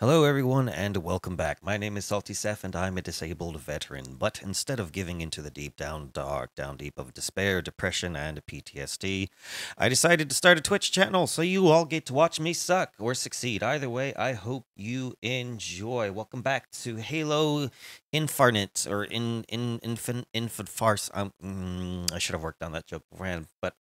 Hello, everyone, and welcome back. My name is Salty Seth, and I'm a disabled veteran. But instead of giving into the deep, down, dark, down deep of despair, depression, and PTSD, I decided to start a Twitch channel so you all get to watch me suck or succeed. Either way, I hope you enjoy. Welcome back to Halo Infinite or in in infin infant farce. Um, mm, I should have worked on that joke beforehand, but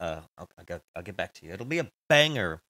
uh, I'll, I'll get back to you. It'll be a banger.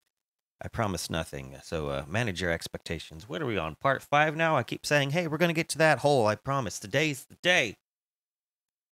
I promise nothing. So uh, manage your expectations. What are we on? Part five now? I keep saying, hey, we're going to get to that hole. I promise. Today's the day.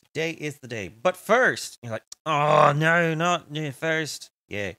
Today is the day. But first, you're like, oh, no, not first. Yeah.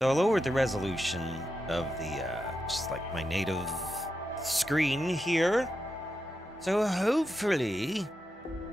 So I lowered the resolution of the, uh, just like my native screen here. So hopefully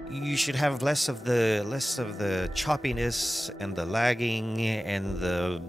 you should have less of the less of the choppiness and the lagging and the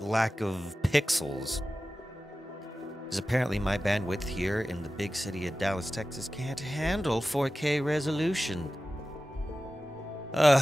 lack of pixels. Because apparently my bandwidth here in the big city of Dallas, Texas can't handle 4K resolution. Uh,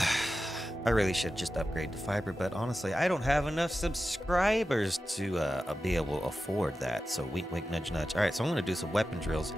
I really should just upgrade to fiber, but honestly, I don't have enough subscribers to uh, be able to afford that. So wink, wink, nudge, nudge. All right, so I'm going to do some weapon drills.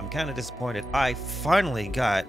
I'm kind of disappointed. I finally got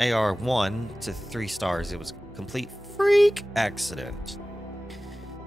AR1 to three stars. It was a complete freak accident.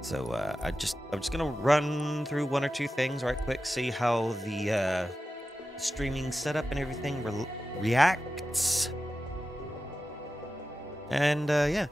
So uh, I just I'm just gonna run through one or two things right quick, see how the uh, streaming setup and everything re reacts. And uh, yeah.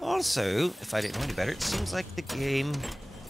Also, if I didn't know any better, it seems like the game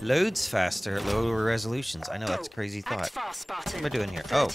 loads faster at lower resolutions. I know that's a crazy thought. what am I doing here? Oh.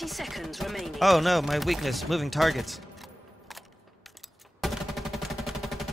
Oh no, my weakness, moving targets.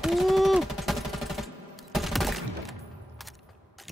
Woo!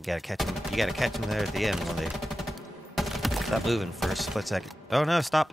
You gotta catch them. You gotta catch them there at the end when they stop moving for a split second. Oh no! Stop.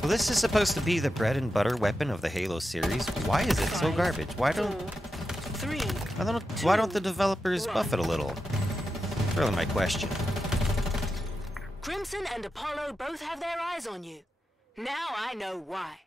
Well, this is supposed to be the bread and butter weapon of the Halo series. Why is it so garbage? Why don't three? I don't. Why don't the developers buff it a little? That's really my question. Crimson and Apollo both have their eyes on you. Now I know why.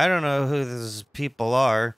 I don't know who those people are.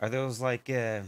Are those like uh,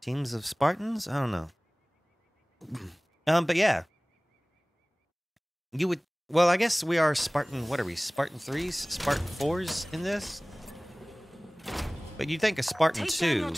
teams of Spartans? I don't know. um, but yeah, you would. Well, I guess we are Spartan. What are we? Spartan threes, Spartan fours in this. But you'd think a Spartan two,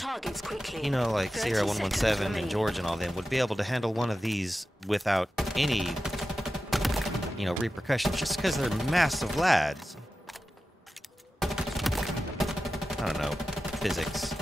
you know, like Sierra one one seven and George and all them would be able to handle one of these without any, you know, repercussions, just because they're massive lads. I don't know, physics.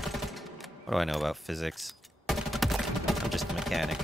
What do I know about physics? I'm just a mechanic.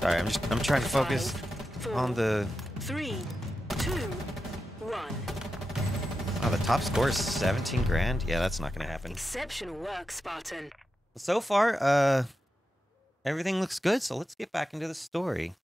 Sorry, I'm just I'm trying to focus Five, four, on the three, two, one. Oh, the top score is 17 grand? Yeah, that's not gonna happen. Exceptional work, Spartan. So far, uh everything looks good, so let's get back into the story.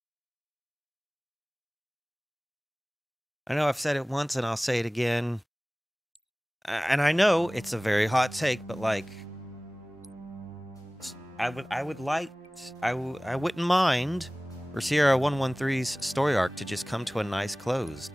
I know I've said it once and I'll say it again and I know it's a very hot take, but like, I would I would like I w- I wouldn't mind for Sierra 113's story arc to just come to a nice close.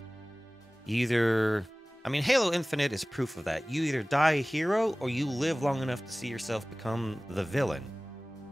Either I mean Halo Infinite is proof of that. You either die a hero or you live long enough to see yourself become the villain.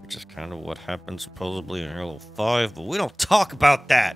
Which is kind of what happened supposedly in Halo 5, but we don't talk about that.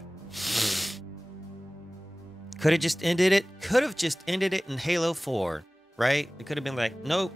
Could have just ended it. Could have just ended it in Halo 4 right? It could have been like, nope,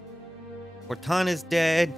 Cortana's dead.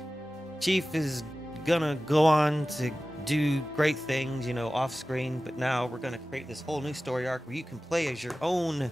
Chief is gonna go on to do great things, you know, off screen, but now we're gonna create this whole new story arc where you can play as your own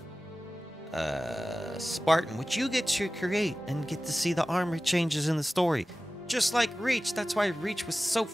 uh, Spartan, which you get to create and get to see the armor changes in the story. Just like Reach, that's why Reach was so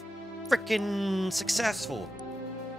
freaking successful.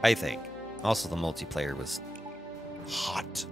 I think. Also, the multiplayer was hot.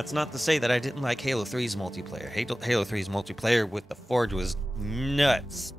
That's not to say that I didn't like Halo 3's multiplayer. Halo, 3's multiplayer with the Forge was nuts.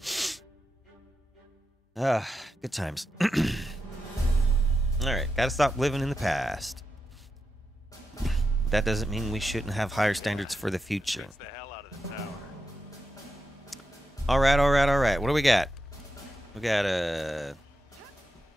Ah, good times. Alright, gotta stop living in the past. That doesn't mean we shouldn't have higher standards for the future. Alright, alright, alright. What do we got? We got a... Uh,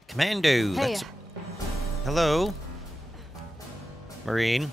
Commando. Hey. That's... Hello. Marine.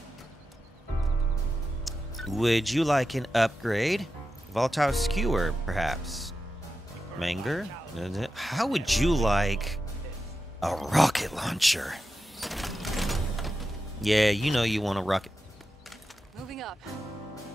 Would you like an upgrade? Volatile skewer, perhaps. Mangler? How would you like a rocket launcher? Yeah, you know you want a rocket. Moving up.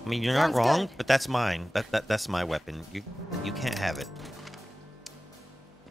I mean, you're not wrong, good. but that's mine. That, that that's my weapon. You you can't have it.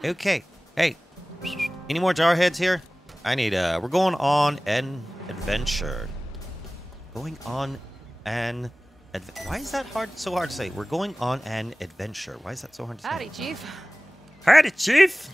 Okay. Hey. Any more jarheads here? I need uh we're going on an adventure. Going on an Why is that hard so hard to say? We're going on an adventure. Why is that so hard to say? Howdy, Chief. Howdy, Chief.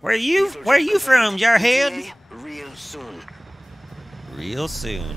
Where are you where are you from, jarhead? Real soon. Real soon.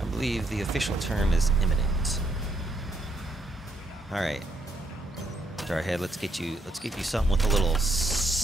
I believe the official term is imminent. All right, Jarhead, let's get you let's get you something with a little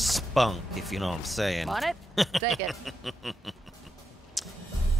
spunk, if you know what I'm saying. On it? Take it.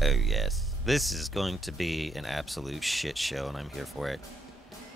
Oh yes, this is going to be an absolute shit show, and I'm here for it.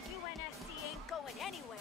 UNSC ain't going anywhere.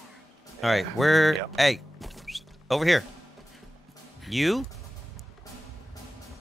All right, we're Yep. hey, over here. You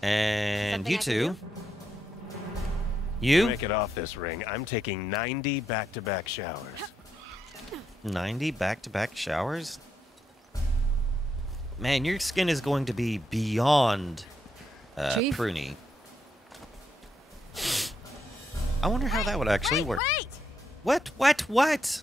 and Something you I two. You Make it off this ring. I'm taking 90 back-to-back showers. 90 back-to-back showers? Man, your skin is going to be beyond uh, Chief? pruny. I wonder how that would actually wait, work. Wait! What? What? What?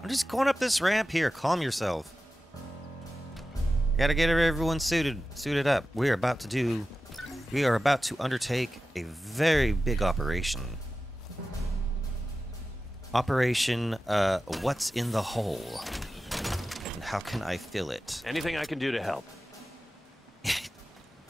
I'm just going up this ramp here. Calm yourself. Gotta get everyone suited, suited up. We are about to do. We are about to undertake a very big operation. Operation. Uh, what's in the hole? And how can I fill it? Anything I can do to help?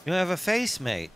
You have a face, mate.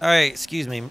All right, excuse me.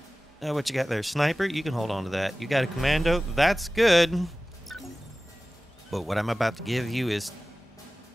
Uh, what you got there? Sniper? You can hold on to that. You got a commando? That's good. But what I'm about to give you is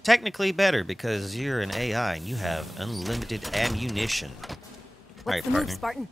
technically better because you're an AI and you have unlimited ammunition. What's Alright, the partner. move, Spartan?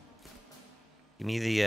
Give me the,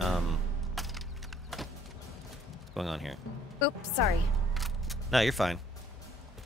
uh... Um... What's going on here? Oops, sorry. No, you're fine.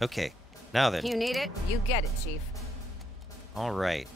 Okay. Now then. You need it, you get it, Chief. All right.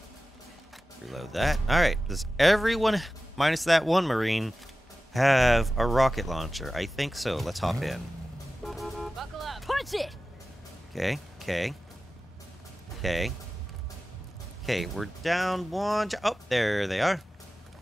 Reload that. All right. Does everyone, minus that one Marine, have a rocket launcher? I think so. Let's hop in. Buckle up. Punch it! Okay. Okay. Okay. Okay. We're down one. jo- Oh, there they are.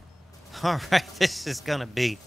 All right. This is gonna be.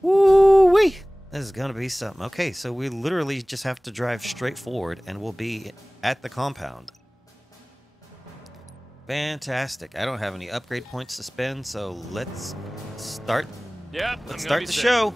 Woo wee. This is gonna be something. Okay, so we literally just have to drive straight forward, and we'll be at the compound. Fantastic. I don't have any upgrade points to spend, so let's start. Yep. Let's start the show.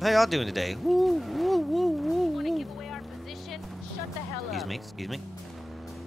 How y'all doing today? Woo, woo, woo, woo, Want to woo. give away our position? Shut the hell Excuse up. me. Excuse me.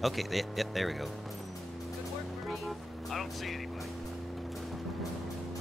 Okay. There, yep, there we go. Good work, Marines. I don't see anybody.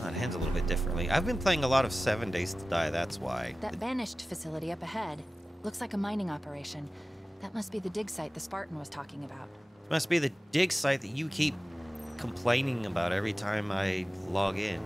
Oh, it hands a little bit differently. I've been playing a lot of Seven Days to Die. That's why. That banished facility up ahead looks like a mining operation. That must be the dig site the Spartan was talking about. It Must be the dig site that you keep complaining about every time I log in.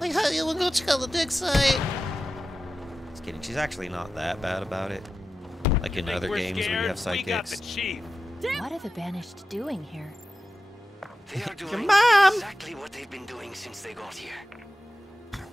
Like, how you wanna go check out the dig site? Just kidding. She's actually not that bad about it. Like in other we're games where you have scared? We got sidekicks. What are the banished doing here? They are Your doing mom! exactly what they've been doing since they got here.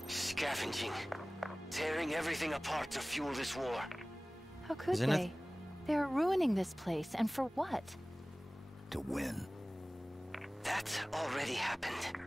Scavenging. Tearing everything apart to fuel this war. How could Isn't it- they? They're ruining this place, and for what? to win. That already happened.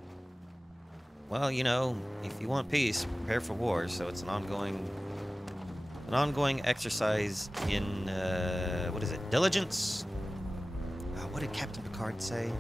Well, you know, if you want peace, prepare for war. So it's an ongoing, an ongoing exercise in uh, what is it? Diligence. Uh, what did Captain Picard say?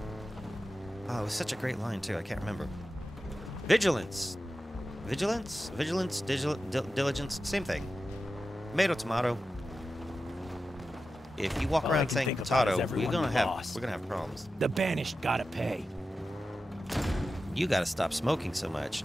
Oh, it was such a great line too. I can't remember. Vigilance. Vigilance. Vigilance. Digil- dil- diligence. Same thing. Tomato. Tomato. If you walk All around saying potato, we're gonna have lost. we're gonna have problems. The banished gotta pay. You gotta stop smoking so much.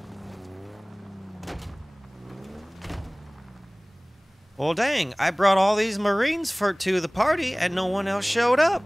Well, dang, I brought all these Marines for to the party and no one else showed up.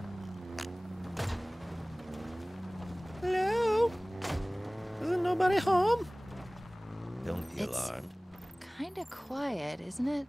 Isn't it?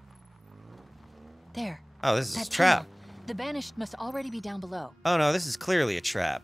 There. Oh, this is That a trap. tunnel. The banished must already be down below. Oh no, this is clearly a trap.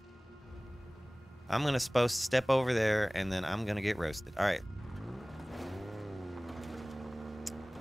I'm gonna supposed to step over there and then I'm gonna get roasted. All right.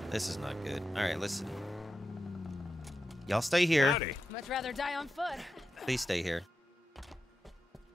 This is not good. All right, listen. Y'all stay here. Much rather die on foot. Please stay here.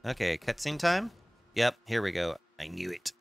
Okay, cutscene time? Yep, here we go. I knew it.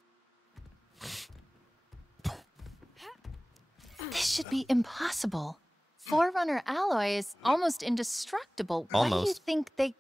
This should be impossible. Forerunner alloy is almost indestructible. Almost. Why do you think they...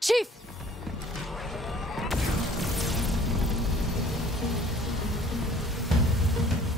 Chief!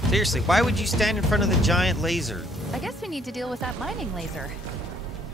Seriously, why would you stand in front of the giant laser? I guess we need to deal with that mining laser.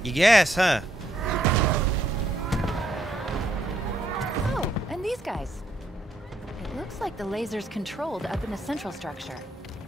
You guess, huh? Oh, and these guys. It looks like the laser's controlled up in the central structure.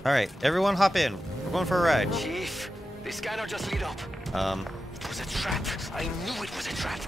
All right, everyone hop in. We're going for a ride. Chief, the scanner just lit up. Um, It was a trap. I knew it was a trap.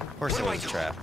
of course What it was a do? trap.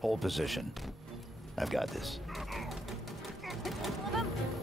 Hold position. I've got this.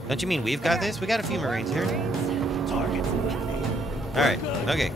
Don't you mean we've got this? We got a few Marines here. Target. All right, okay.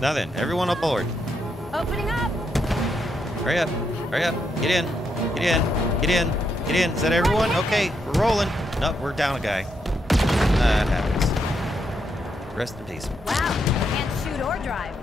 Now then, everyone aboard. Opening up. Hurry up, hurry up. Get in, get in, get in, get in. Is that everyone? Okay, we're rolling. Nope, we're down a guy. That happens. Rest in peace. Wow. Can't shoot or drive.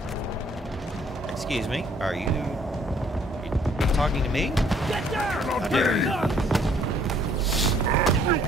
Excuse me, are you, you, you talking to me? Get down! How dare you?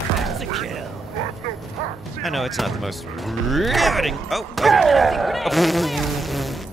That's a kill. I know it's not the most riveting. Oh, oh.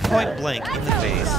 Point blank in the face.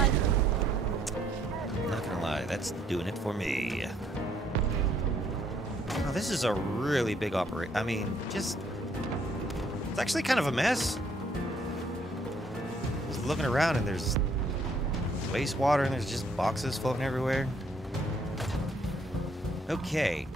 Not gonna lie, that's doing it for me. This is a really big operation. I mean, just. It's actually kind of a mess. Just looking around and there's wastewater and there's just boxes floating everywhere. Okay.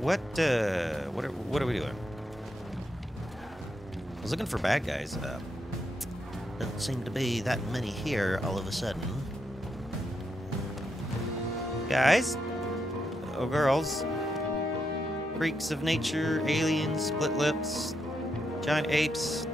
What, uh, what are, what are we doing? I was looking for bad guys. Uh, don't seem to be that many here all of a sudden. Guys? Oh, girls? Freaks of nature, aliens, split lips, giant apes.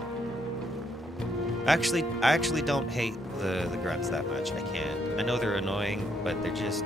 Actually, I actually don't hate the, the grunts that much. I can't. I know they're annoying, but they're just...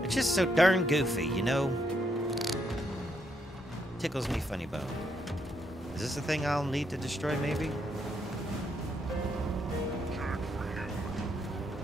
They're just so darn goofy, you know? Tickles me funny bone. Is this a thing I'll need to destroy, maybe?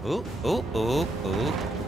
Ooh, ooh, ooh, ooh.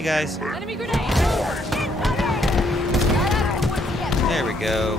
Hey, guys. Enemy grenade. There we go.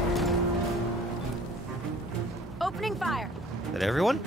Opening fire. Is that everyone?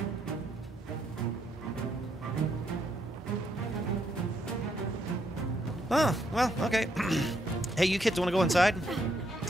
Oh, well, okay. hey, you kids want to go inside?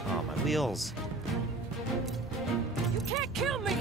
Oh, my wheels. You can't kill me.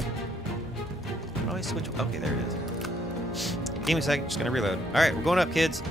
How do I switch? Okay, there it is. Give me a second. Just gonna reload. All right, we're going up, kids.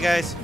Hey, guys.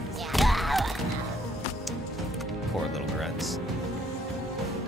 Poor little grunts.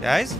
Guys?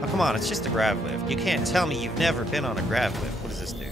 Oh, come on. It's just a grav lift. You can't tell me you've never been on a grav lift. What does this do?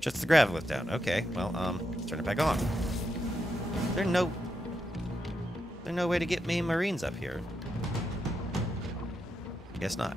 Shuts the grav lift down. Okay, well, um, let's turn it back on. There's no... There's no way to get me Marines up here. I guess not.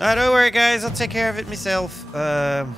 Ah, don't worry, guys. I'll take care of it myself. Um,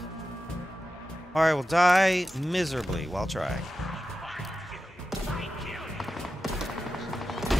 or I will die miserably while trying.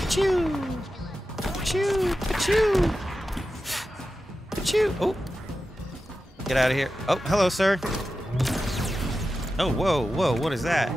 Achoo! Achoo! Achoo! Achoo! Oh! Get out of here. Oh, hello, sir. Oh, whoa, whoa, what is that?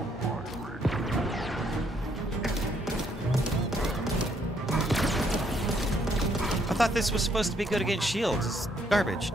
Thought this was supposed to be good against shields. It's garbage.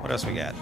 What else we got?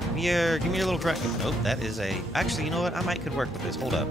Give me your, give me your little grunt. Nope, that is a... Actually, you know what? I might could work with this. Hold up.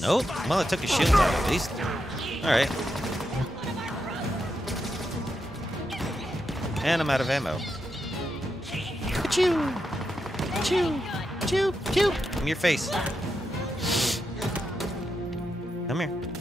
Nope. Well, it took his shields out at least. Alright. And I'm out of ammo. Achoo! Achoo! Achoo! Give me your face.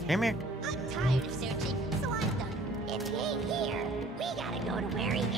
Come here. I'm tired of searching, so I'm done. If he ain't here, we gotta go to where he is.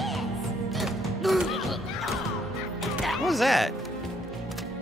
What was that?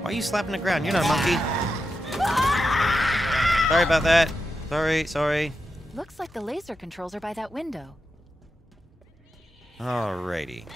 Why are you slapping the ground? You're not a monkey. Sorry about that. Sorry, sorry. Looks like the laser controls are by that window. Alrighty.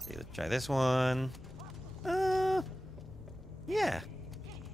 See, let's try this one. Uh, yeah.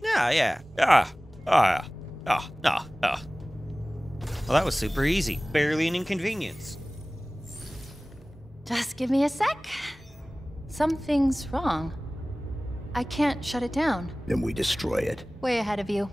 Yeah, yeah. Ah, ah, ah, ah, ah. Well, that was super easy. Barely an inconvenience. Just give me a sec. Something's wrong. I can't shut it down. Then we destroy it. Way ahead of you.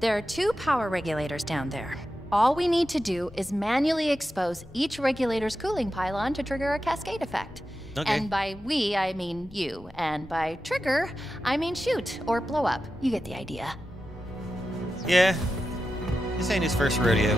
There are two power regulators down there. All we need to do is manually expose each regulator's cooling pylon to trigger a cascade effect. Okay. And by we, I mean you. And by trigger, I mean shoot or blow up. You get the idea. Yeah. This ain't his first rodeo.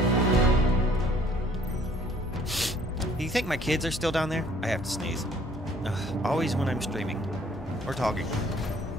Do you think my kids are still down there? I have to sneeze. Ugh, always when I'm streaming or talking.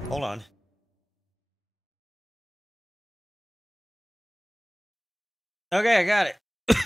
Hold on. Okay, I got it.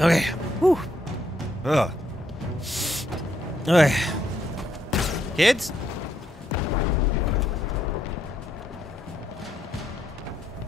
okay. Whew. Ugh. Okay. Kids?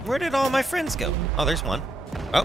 Where did all my friends go? Oh, there's one. Oh.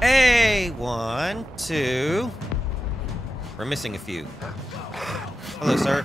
Hey, one, two. We're missing a few. Hello, sir.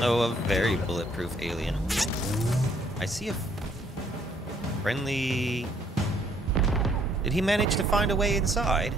Oh, a very bulletproof alien. I see a friendly... Did he manage to find a way inside?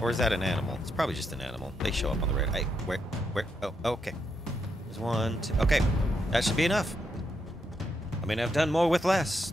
Or is that an animal? It's probably just an animal. They show up on the radar. Hey, where, where? Oh, okay. There's one, two. Okay, that should be enough. I mean, I've done more with less.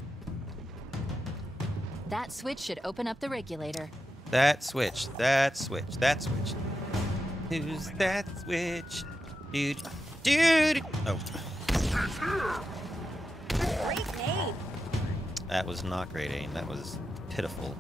That switch should open up the regulator. That switch, that switch, that switch. Who's that switch? Dude, dude. Oh, that was not great aim. That was pitiful.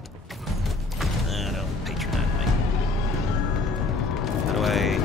Uh, don't patronize me. How do I?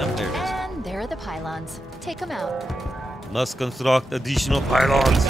Oh, there it And there are the pylons. Take them out. Must construct additional pylons.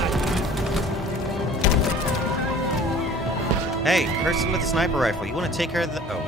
Hey, person with a sniper rifle, you want to take care of the? Oh.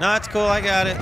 No, it's cool. I got it.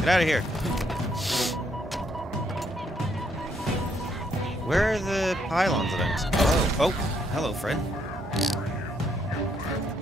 Get out of here. Where are the pylons that. Oh, oh, hello, friend.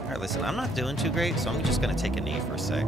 Alright, listen, I'm not doing too great, so I'm just gonna take a knee for a sec.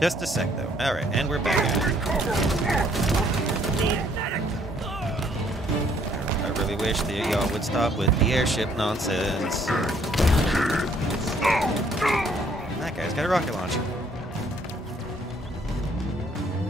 Just a sec, though. Alright, and we're back. I really wish that y'all would stop with the airship nonsense. That guy's got a rocket launcher.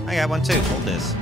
I got one too. Hold this.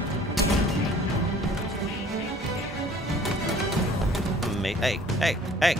Ma- Hey, hey, hey!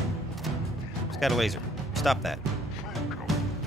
He's got a laser. Stop that.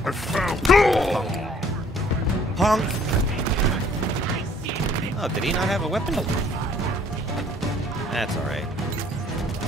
I Punk. Punk! Oh, did he not have a weapon? That's alright.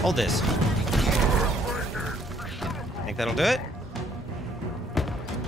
Hold this. Think that'll do it?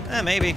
Eh, maybe.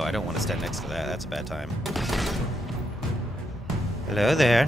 Oh, I don't want to stand next to that. That's a bad time. Hello there.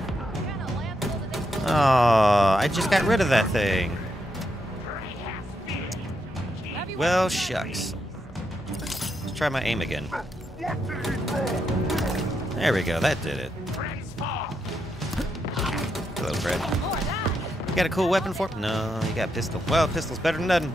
Oh, I just got rid of that thing. Well, shucks. Let's try my aim again. There we go. That did it. Hello, Fred. You got a cool weapon for? No, you got a pistol. Well, pistol's better than nothing.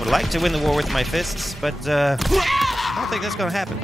Would like to win the war with my fists, but uh, I don't think that's gonna happen.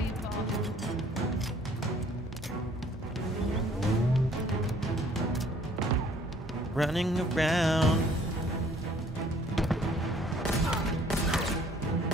Running around.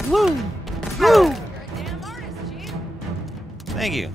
Woo! Woo! Thank you.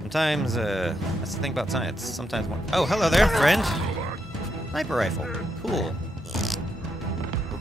Sometimes, uh, that's the thing about science. Sometimes one. Oh, hello there, friend. Sniper rifle. Cool.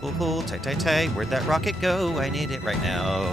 Cool, cool. Tight, tight, tight. Where'd that rocket go? I need it right now.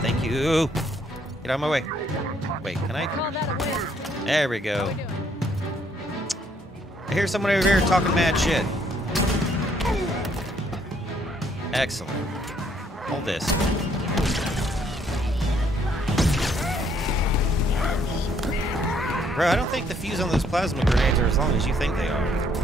Thank you. Get out of my way. Wait, can I? Call that a win. There we go. I hear someone over here talking mad shit. Excellent. Hold this. Bro, I don't think the fuse on those plasma grenades are as long as you think they are.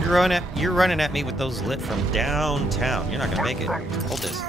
You're running at, you're running at me with those lit from downtown. You're not gonna make it. Hold this.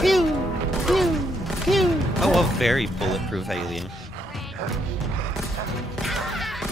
Pew! Pew! Pew! Oh, a very bulletproof alien.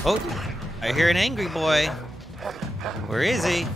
Oh, I hear an angry boy. Where is he?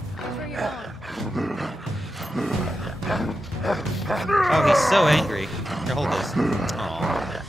Oh, he's so angry. Here, hold this. Aw.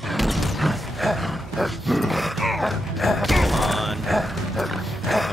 Come on.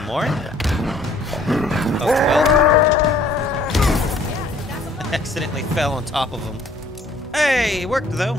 More? Oh, well. Accidentally fell on top of him. Hey, worked though.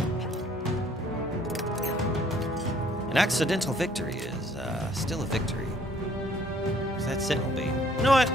An accidental victory is uh, still a victory. Where's that sentinel beam? You know what?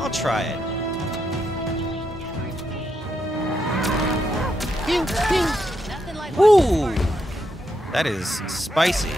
I'll try it. Pew, pew. Woo! That is spicy.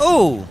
Oh!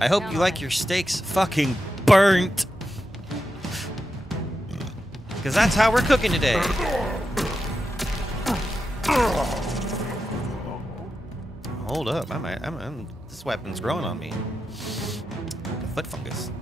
I hope you like your steaks fucking burnt. Because that's how we're cooking today. Hold up. I'm, I'm, I'm, this weapon's growing on me. The foot fungus.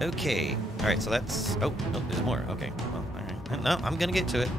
Okay. Alright, so that's... Oh, no, there's more. Okay. Well, alright. No, I'm gonna get to it.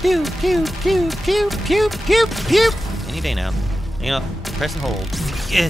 Pew, pew, pew, pew, pew, pew, pew. Any day now. You know, press and hold. Yeah.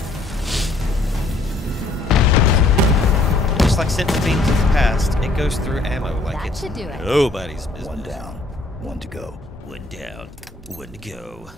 Just like Sentinel beams of the past, it goes through ammo like That it's do it. nobody's business. One down, one to go. One down, one to go.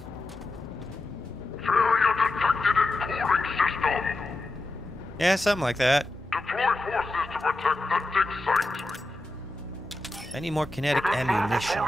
Failure detected in pouring system. Yeah, something like that. Deploy forces to protect the dig site. I need more kinetic The ammunition.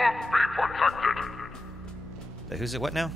Must be protected. Who's it? What now?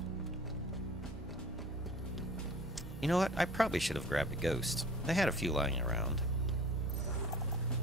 You know what? I probably should have grabbed a ghost. They had a few lying around.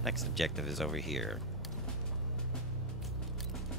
Next objective is over here.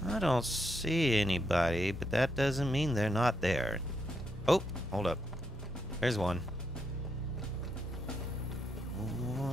I don't see anybody, but that doesn't mean they're not there. Oh, hold up. There's one.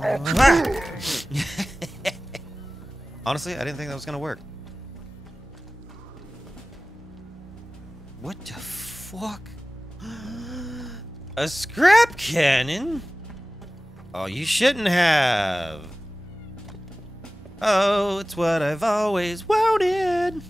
Honestly, I didn't think that was gonna work. What the fuck? A scrap cannon? Oh, you shouldn't have. Oh, it's what I've always wanted.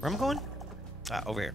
Where am I going? Ah, over here.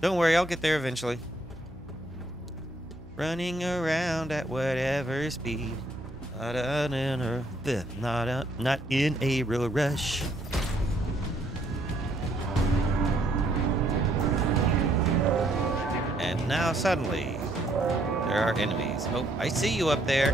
Don't worry, I'll get there eventually. Running around at whatever speed. Not in a, not, a, not in a real rush. Now suddenly, there are enemies. Oh, I see you up there.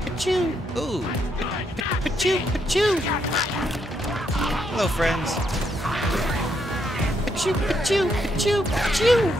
Pachoo! Ooh! Pachoo! Pachoo! Hello, friends. Pachoo! Pachoo! Pachoo! Pachoo!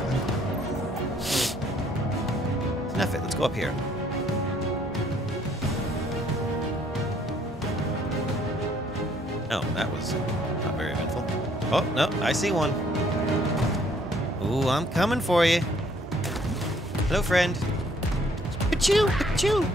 Enough it. Let's go up here. Oh, that was not very eventful. Oh, no, I see one. Ooh, I'm coming for you. Hello, friend. Pachoo! Pachoo!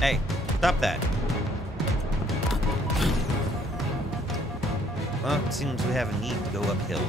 Hey, stop that. Well, it seems we have a need to go uphill.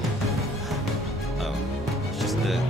Oh, it's just a...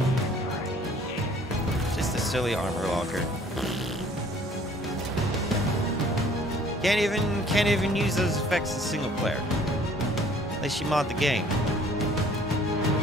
Just a silly armor locker. Can't even can't even use those effects in single player. Unless you mod the game.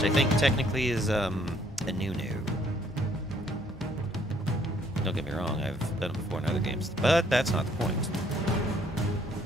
I think technically is um a new new. Don't get me wrong, I've done it before in other games. But that's not the point.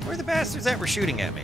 Where are the bastards that were shooting at me?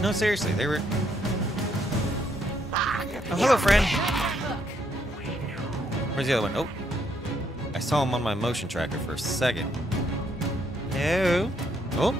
No, seriously, they were. Oh, hello, friend. Where's the other one? Oh, I saw him on my motion tracker for a second. No. Oh.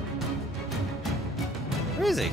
Where is he?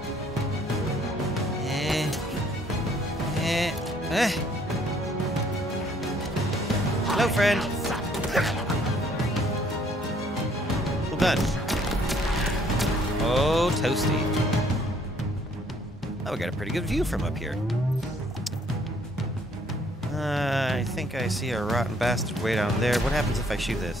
See a rotten bastard way down there. What happens if I shoot this?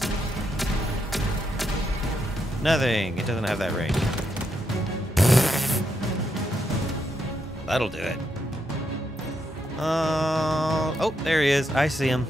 Nothing. It doesn't have that range. That'll do it. Uh, oh, there he is. I see him.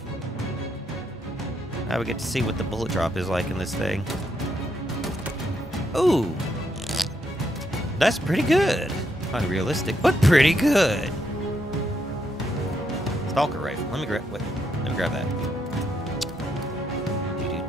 Now we get to see what the bullet drop is like in this thing. Ooh. That's pretty good. Unrealistic, but pretty good. Stalker rifle. Let me grab. Wait. Let me grab that.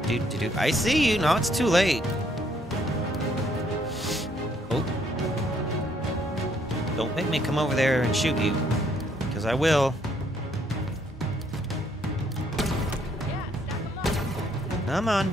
Do, do, do. I see you. No, it's too late. Oh. Don't make me come over there and shoot you, because I will. Come on.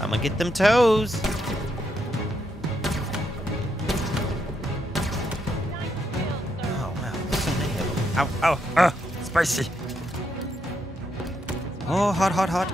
I'm gonna get them toes. Oh. Ow, ow, ah, spicy. Oh, hot, hot, hot.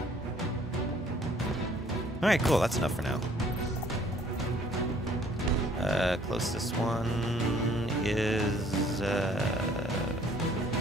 Alright, cool. That's enough for now. Uh, closest one is uh,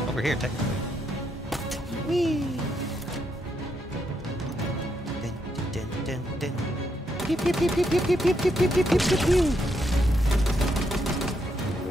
over here, technically. Whee! Dun, dun, dun,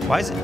why is it?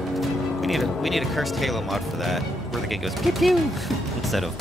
We need a we need a cursed Halo mod for that, where the game goes pew pew instead of.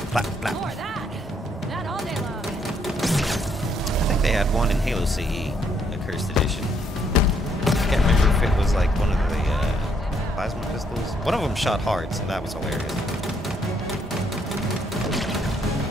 Had one in Halo CE, a cursed edition. I can't remember if it was like one of the uh, plasma pistols. One of them shot hard, so that was hilarious.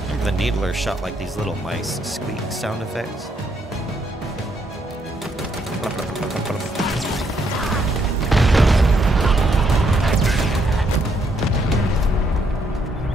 Remember the Needler shot like these little mice squeak sound effects.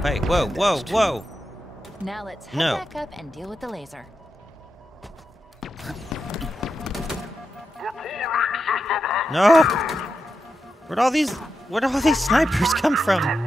Hey, whoa, whoa, whoa! Now let's head No. back up and deal with the laser. No! Where'd all these where'd all these snipers come from? Do not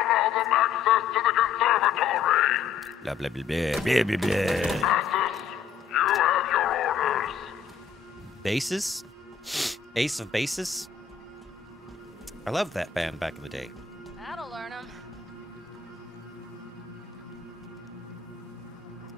allow them access to the conservatory. Blah blah blah blah blah blah. Bassus, you have your orders. Bases? Ace of Bases? I loved that band back in the day. That'll learn him.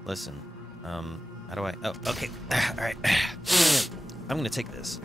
Listen, um, how do I? Oh, okay. All right. I'm gonna take this.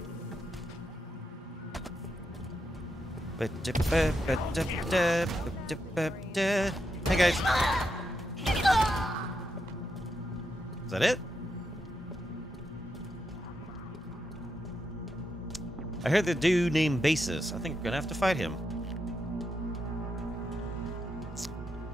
Hey guys. Is that it? I heard the dude named Bassus. I think we're gonna have to fight him.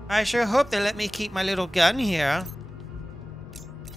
I sure hope they let me keep my little gun here.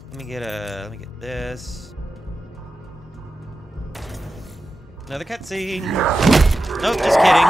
Let me get a. Let me get this. Another cutscene. Nope, just kidding.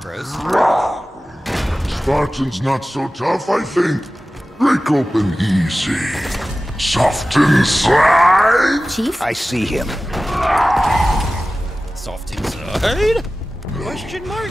Gross. Spartan's not so tough, I think. Break open easy. Soft inside. Chief? I see him. Soft inside? Question mark?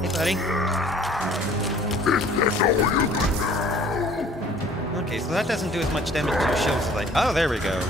Hey, buddy. Okay, so that doesn't do as much damage to your shields as like. Oh, there we go.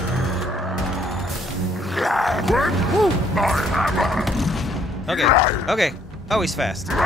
Okay, okay. Oh, he's fast. He's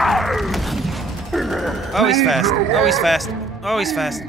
fast. He's fast. He's fast.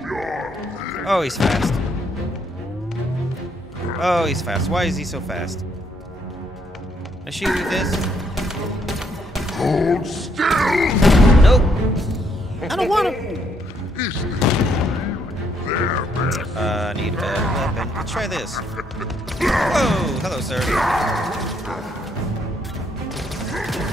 Oh, he's fast. Oh, he's fast. Why is he so fast? I shoot with this? Hold still. Nope. I don't want him. Uh, I need a weapon. Let's try this. Oh, hello, sir.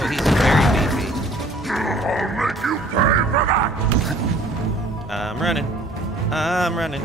Oh, he's very beefy. I'll make you pay for that. I'm running. I'm running.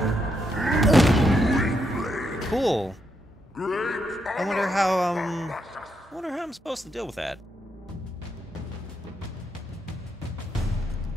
Cool. I wonder how, um... I wonder how I'm supposed to deal with that.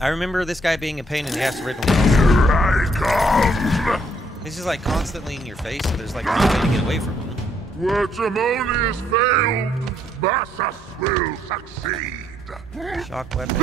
I remember this guy being a pain in the ass originally. Here I come. He's just like constantly in your face, so there's like no way to get away from him. Where Tremonius failed, Bassus will succeed. Shock weapon.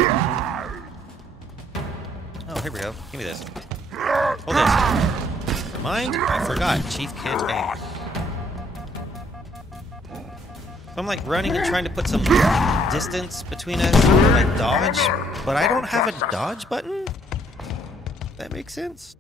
Oh, here we go. Give me this. Hold this. Mind? I forgot. Chief can't aim. So I'm like running and trying to put some distance between us, like dodge, but I don't have a dodge button? That makes sense.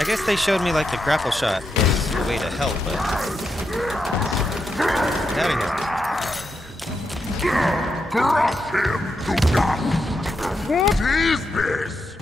I guess they showed me like the grapple shot was the way to help, but get out of here. Crush him to dust. What is this?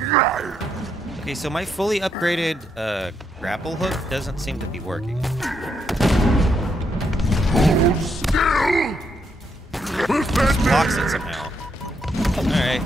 Fight! Okay, so my fully upgraded uh, grapple hook doesn't seem to be working. Defend Blocks it somehow. Alright.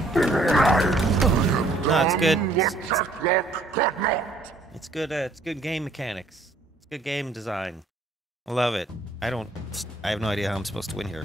No, it's good. It's good. Uh, it's good game mechanics. It's good game design. I love it. I don't. I have no idea how I'm supposed to win here.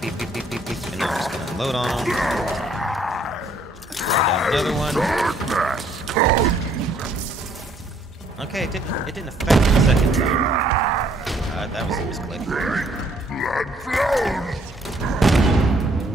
Beep, beep, beep, just load on them. Another one. Okay, it didn't. It didn't affect the second time. Uh, that was a misclick.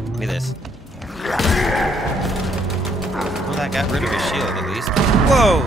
Give me this. Well, that got rid of his shield at least. Whoa!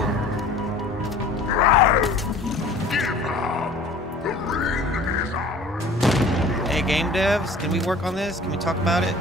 Hey, game devs, can we work on this? Can we talk about it?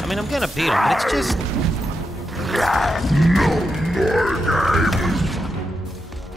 I mean, I'm gonna beat him, but it's just.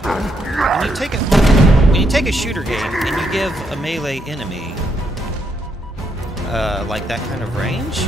When you take a when you take a shooter game and you give a melee enemy uh, like that kind of range,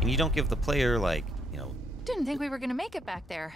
and you don't give the player like you know, Didn't think we were gonna make it back there.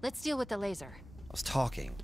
Let's deal with the laser. I was talking.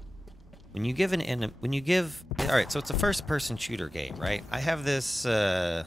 When you give an enemy, when you give, all right, so it's a first-person shooter game, right? I have this, uh,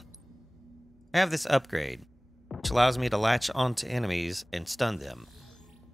I have this upgrade, which allows me to latch onto enemies and stun them,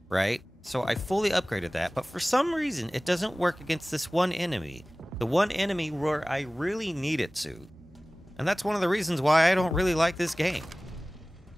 right? So I fully upgraded that, but for some reason it doesn't work against this one enemy, the one enemy where I really need it to, and that's one of the reasons why I don't really like this game.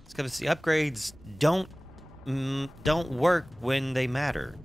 It's because the upgrades don't mm, don't work when they matter.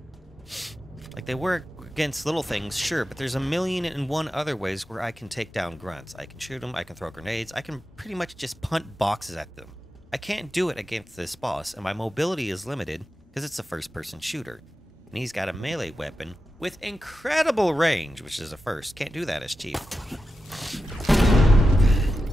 Like they work against little things, sure, but there's a million and one other ways where I can take down grunts. I can shoot them, I can throw grenades, I can pretty much just punt boxes at them. I can't do it against this boss, and my mobility is limited because it's a first person shooter. And he's got a melee weapon with incredible range, which is a first. Can't do that as Chief.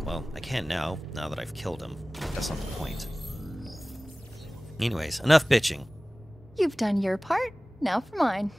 Well, I can now, now that I've killed him. That's not the point. Anyways, enough bitching. You've done your part. Now for mine.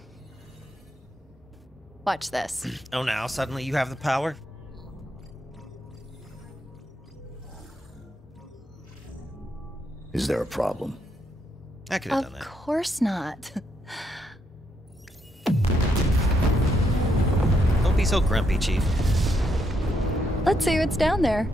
Watch this. Oh, now suddenly you have the power? Is there a problem? I could have of done that. course not. Don't be so grumpy, Chief. Let's see what's down there.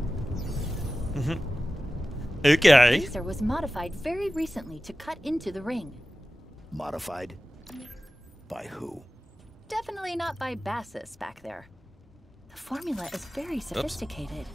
Mm-hmm. Okay. Laser was modified very recently to cut into the ring. Modified? By who? Definitely not by Bassus back there. The formula is very sophisticated.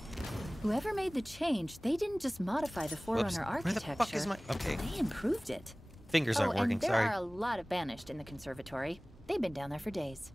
Whoever made the change, they didn't just modify the Whoops. Forerunner Where the architecture. fuck is my... Okay. They improved it. Fingers oh, aren't working, and there sorry. are a lot of banished in the conservatory. They've been down there for days.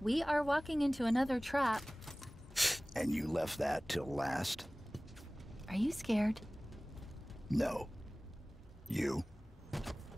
We are walking into another trap. And you left that till last? Are you scared? No. You?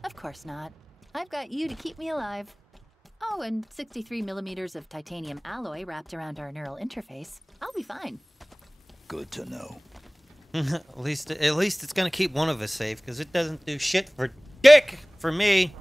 Of course not. I've got you to keep me alive. Oh, and 63 millimeters of titanium alloy wrapped around our neural interface. I'll be fine. Good to know. at least at least it's gonna keep one of us safe, because it doesn't do shit for dick for me.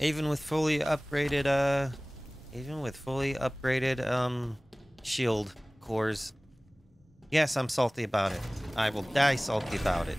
Even with fully upgraded, uh... Even with fully upgraded, um... Shield cores. Yes, I'm salty about it. I will die salty about it.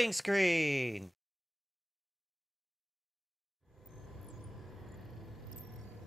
Loading screen!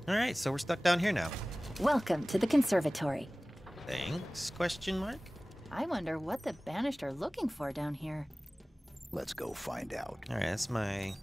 Alright, so we're stuck down here now. Welcome to the conservatory. Thanks, question mark? I wonder what the Banished are looking for down here. Let's go find out. All right, that's my.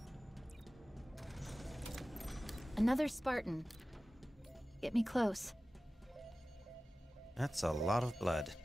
Another Spartan. Get me close. That's a lot of blood.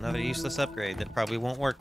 Another useless upgrade that probably won't work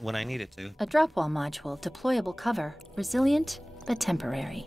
when I need it to. A drop wall module, deployable cover. Resilient, but temporary.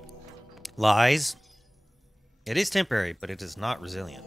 Lies. It is temporary, but it is not resilient.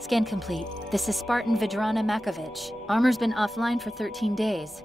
Scan complete. This is Spartan Vidrana Makovich. Armor's been offline for 13 days.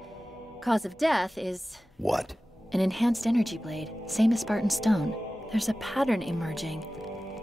Cause of death is What? an enhanced energy blade, same as Spartan Stone. There's a pattern emerging.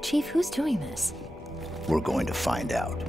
Chief, who's doing this? We're going to find out.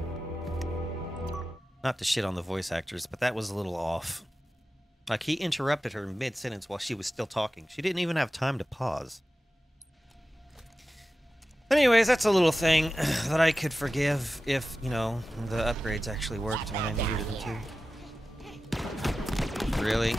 Not to shit on the voice actors, but that was a little off. Like, he interrupted her mid sentence while she was still talking. She didn't even have time to pause. Anyways, that's a little thing that I could forgive if, you know, the upgrades actually worked when I needed them to. Really?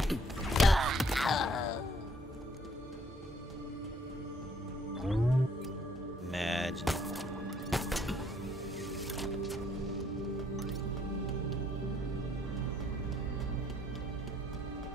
Imagine.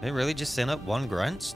They really just sent up one grunt?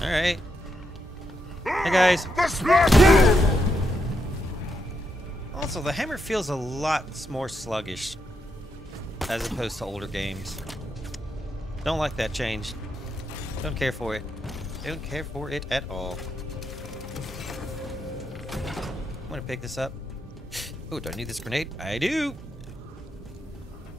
Alright. Hey guys. Also, the hammer feels a lot more sluggish as opposed to older games. Don't like that change. Don't care for it. Don't care for it at all. I'm gonna pick this up. Oh, do I need this grenade? I do!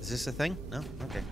Is this a thing? No? Okay.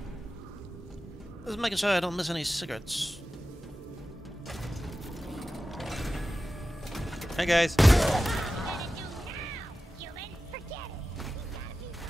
Just making sure I don't miss any cigarettes. Hey guys.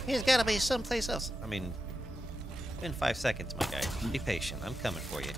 He's gotta be someplace else. I mean, in five seconds, my guy. Be patient. I'm coming for you.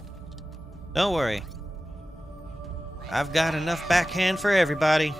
Don't worry. I've got enough backhand for everybody.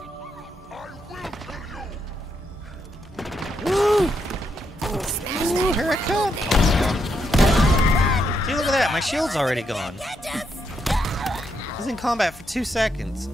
My shield's already gone. I was in combat for two seconds.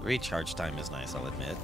Recharge time is nice, I'll admit.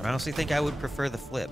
I honestly think I would prefer the flip.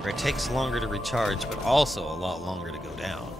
Where it takes longer to recharge, but also a lot longer to go down.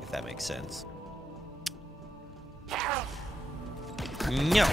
If that makes sense. No!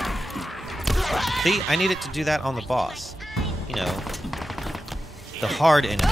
See, I needed to do that on the boss. You know, the hard enemy.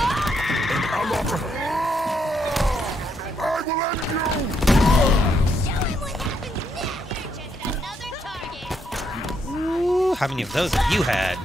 How many of those have you had?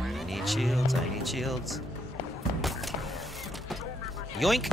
I need shields, I need shields. Yoink!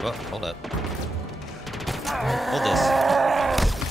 Whoa, hold up. Hold this.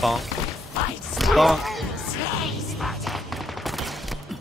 Bonk. Bonk.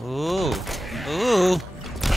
Ooh. Ooh.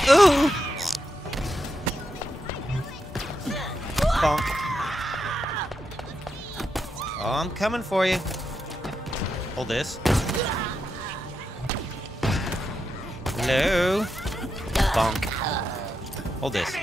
Ooh. Bonk. Oh, I'm coming for you. Hold this. Hello. Bonk. Hold this.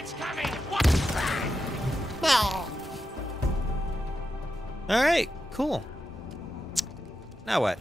All right, cool. Now what?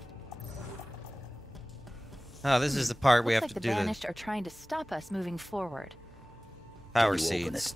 Oh, this is the part we Looks have like to the do Banished are trying to stop us moving forward. power Can you open seeds.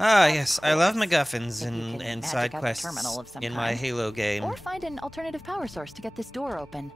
Ah, yes, I love. MacGuffins and, and side quests terminal of some in my. Halo game. Or find an alternative power source to get this door open.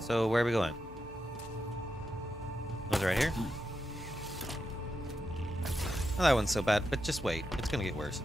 So where are we going? Was it right here? Oh, that one's so bad, but just wait. It's gonna get worse.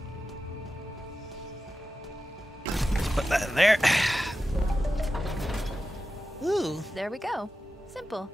Let's put that in there. Ooh, There we go. Simple.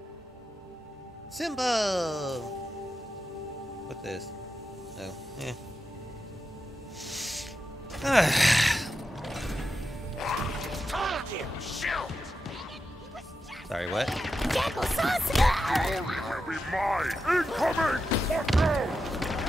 Simba! Put this. Oh, yeah. Sorry, what?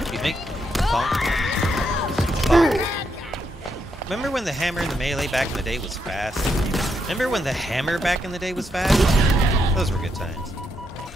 Excuse me. Bonk. Bonk. remember when the hammer and the melee back in the day was fast? Remember when the hammer back in the day was fast? Those were good times.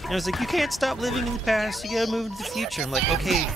And I was like, you can't stop living in the past. You gotta move into the future. I'm like, okay,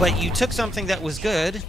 but you took something that was good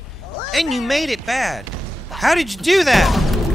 and you made it bad. How did you do that?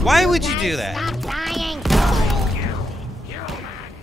Why would you do that?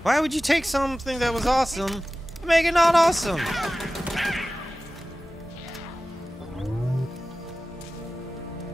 Why would you take something that was awesome and make it not awesome?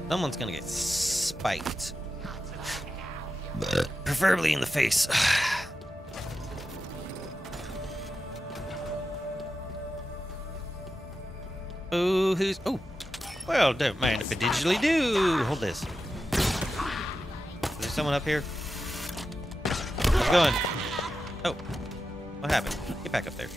Someone's gonna get spiked. Preferably in the face. oh, who's... Oh. Well, don't mind if I digitally do. Hold this. Is there someone up here? How's it going? Oh. What happened? Get back up there.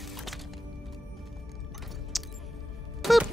Boop.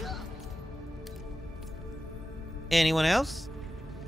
Anyone else?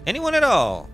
Anyone at all?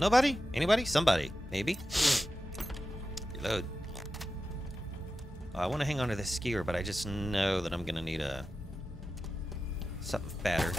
Nobody? Anybody? Somebody. Maybe? Reload. Oh, I want to hang on to this skewer, but I just know that I'm going to need a... Something fatter.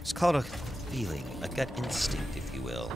It's called a feeling, a gut instinct, if you will.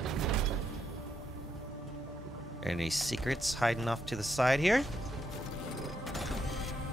Any secrets hiding off to the side here?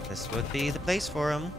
This would be the place for them.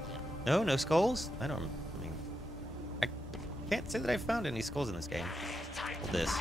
No, no skulls? I don't... Can't say that I've found any skulls in this game. Hold this.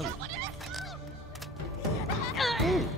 Ooh. Ooh.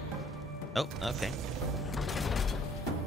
Oh, okay.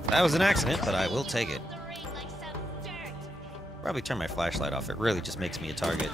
That was an accident, but I will take it. Probably turn my flashlight off. It really just makes me a target.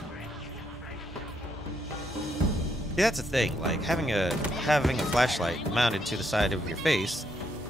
See, that's the thing. Like having a having a flashlight mounted to the side of your face,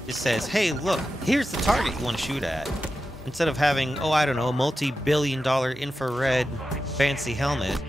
just says, "Hey, look, here's the target you want to shoot at." Instead of having, oh, I don't know, a multi-billion-dollar infrared fancy helmet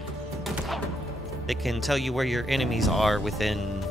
that can tell you where your enemies are within,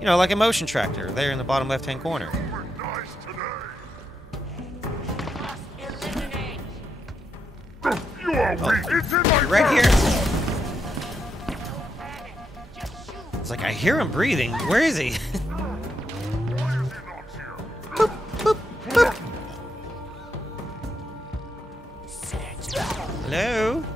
you know, like a motion tracker there in the bottom left-hand corner. Oh, My Right here. It's like I hear him breathing. Where is he?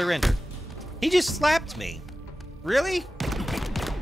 surrender. He just slapped me. Really?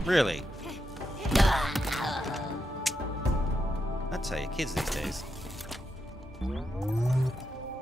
Really? I tell you, kids these days.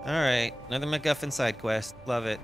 Alright, another MacGuffin side quest. Love it.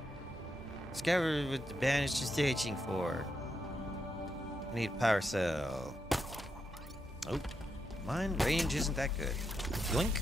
Discover what the banished is searching for. I need a power cell. Oh, mine range isn't that good. Blink.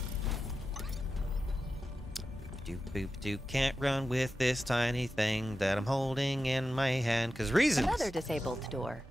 Doop boop doop. Can't run with this tiny thing that I'm holding in my hand. Cause reasons. Another disabled door.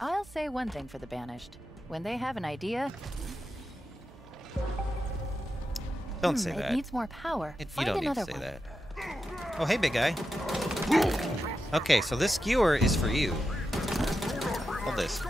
I'll say one thing for the banished. When they have an idea, Don't hmm, say it that. needs more power. It- you Find don't need to another say one. that. Oh, hey, big guy. Okay, so this skewer is for you. Hold this.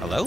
Hello?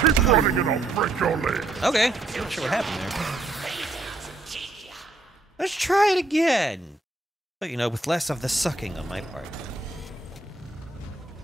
Keep running and I'll break your leg. Okay. Not sure what happened there. Let's try it again. But, you know, with less of the sucking on my part.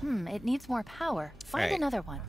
Hmm, it needs more power. Find Alright. another one.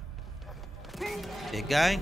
Big guy.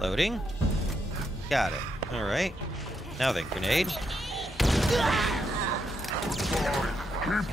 Loading. Got it. Alright. Now then, grenade. Keep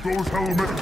those helmets.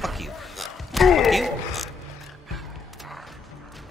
Fuck you. Fuck you.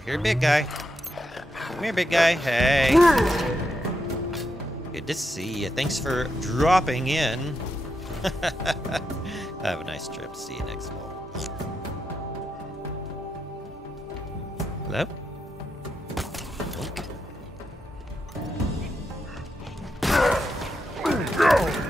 Here, big guy. Come here, big guy. Hey. Good to see you. Thanks for dropping in. Have a nice trip. See you next fall. Hello?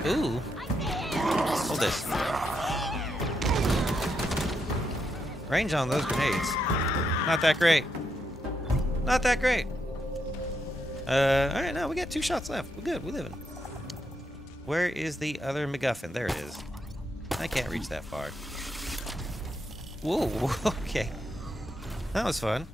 Ooh. Hold this. Range on those grenades. Not that great. Not that great. Uh, alright, now we got two shots left. We're good. We're living. Where is the other MacGuffin? There it is. I can't reach that far. Whoa, okay. That was fun.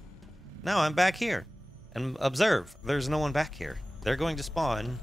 Now I'm back here. And observe, there's no one back here. They're going to spawn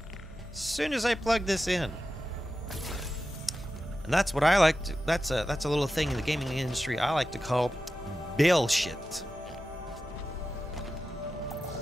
as soon as I plug this in. And that's what I like to, that's a, that's a little thing in the gaming industry I like to call bullshit.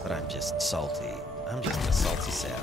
But I'm just salty. I'm just a salty sap.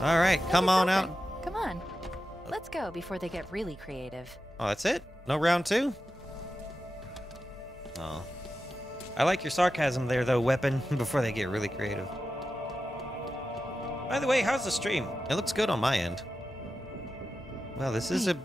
All right, come on open. out. Come on. Let's go before they get really creative. Oh, that's it? No round two? Oh. I like your sarcasm there, though, weapon, before they get really creative. By the way, how's the stream? It looks good on my end. Well, this is a Do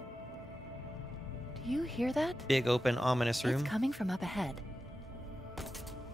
you hear that? big, open, ominous room. It's room. coming from up ahead.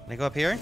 Can I go up here?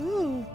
Ooh.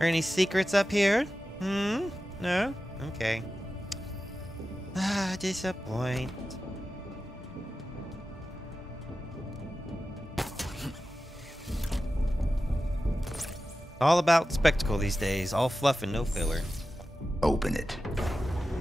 Are any secrets up here? Hmm? No? Okay. Ah, disappoint. All about spectacle these days, all fluff and no filler. Open it.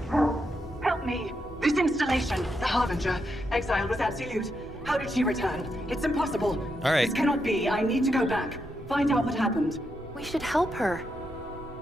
Help me! This installation, the Harbinger, exile was absolute. How did she return? It's impossible. All right. This cannot be. I need to go back. Find out what happened. We should help her.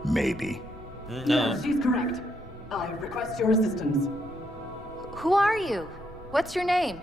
Maybe. Mm, no. she's correct. I request your assistance. Who are you? What's your name?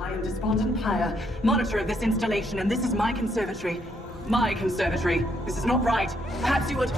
I am Despondent Pyre, monitor of this installation, and this is my conservatory. My conservatory. This is not right. Perhaps you would.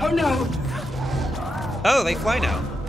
Oh no! Oh, they fly now.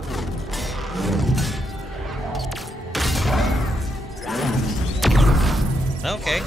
Okay.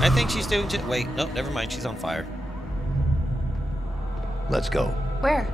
I think she's doing. J- Wait, no, never mind. She's on fire. Let's go. Where?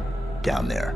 Down there.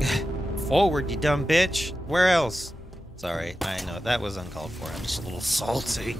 Forward, you dumb bitch. Where else? Sorry, I know that was uncalled for. I'm just a little salty.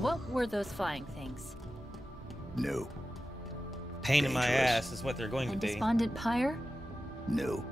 What were those flying things? No. Pain in my ass is what they're going And to be. Despondent Pyre? No.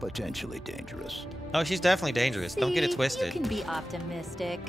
Potentially dangerous. Oh, she's definitely dangerous. Don't get it twisted. You can be optimistic.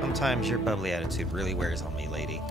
Sometimes your bubbly attitude really wears on me, lady.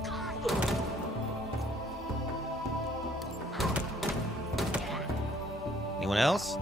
Anyone else?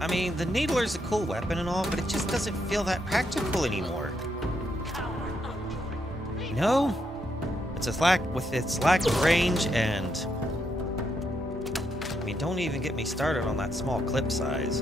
I mean, the Needler's a cool weapon and all, but it just doesn't feel that practical anymore. No? It's a lack with its lack of range and I mean, don't even get me started on that small clip size.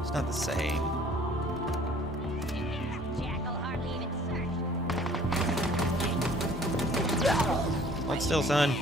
It's not the same. Hold still, son.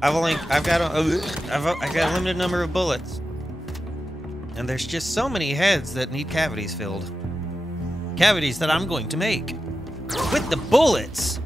I've only, I've got a, I've, I got a limited number of bullets. And there's just so many heads that need cavities filled. Cavities that I'm going to make. With the bullets!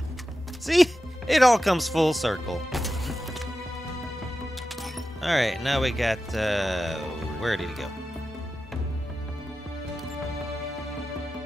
See? It all comes full circle. Alright, now we got, uh, where did he go?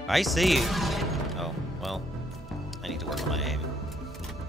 I see you. Oh, well, I need to work on my aim.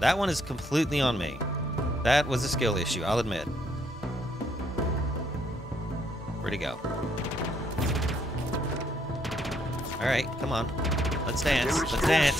That one is completely on me. That was a skill issue, I'll admit. Where'd he go? Alright, come on. Let's dance. Let's dance.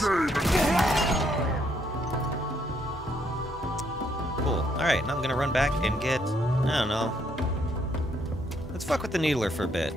Cool. Alright, now I'm gonna run back and get. I don't know. Let's fuck with the Needler for a bit.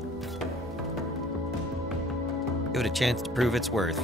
Give it a chance to prove its worth.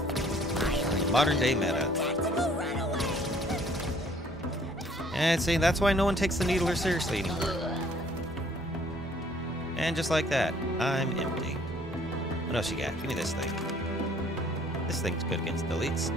Modern day meta. And see, that's why no one takes the Needler seriously anymore. And just like that, I'm empty. What else you got? Give me this thing. This thing's good against deletes.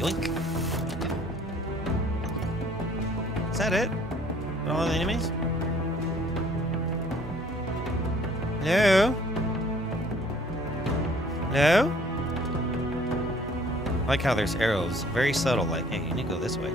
Yoink. Is that it? All the enemies? No? No? I like how there's arrows. Very subtle, like, hey, you need to go this way.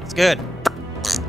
It's good.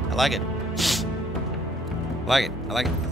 I like it. I like it. I like it.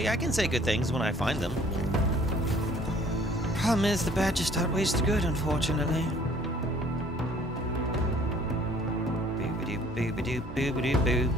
See, I can say good things when I find them. Problem is, the bad just outweighs the good, unfortunately. Boo.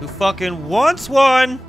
Who fucking wants one?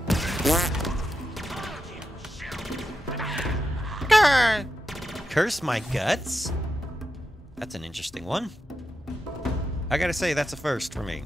Curse my guts? That's an interesting one. I gotta say, that's a first for me.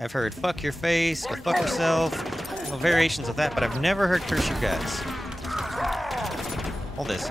I've heard fuck your face, or fuck yourself, well, variations of that, but I've never heard curse your guts. Hold this.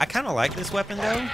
I kind of like this weapon, though.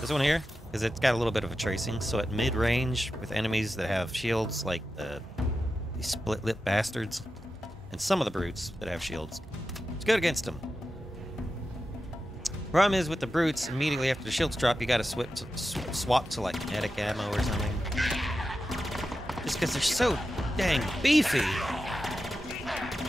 This one here, because it's got a little bit of a tracing. So at mid-range, with enemies that have shields, like the these split-lip bastards, and some of the brutes that have shields, it's good against them. Problem is, with the brutes, immediately after the shields drop, you gotta swip to, sw swap to, like, kinetic ammo or something. Just because they're so dang beefy.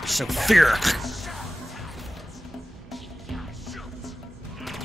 So fierce.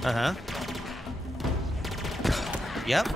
Uh-huh. Yep.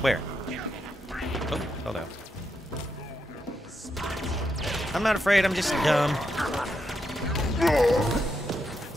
Where? Oh, hold on. I'm not afraid, I'm just dumb.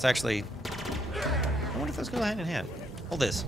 It's actually... I wonder if those go hand in hand. Hold this.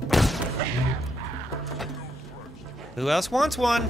Who else wants one?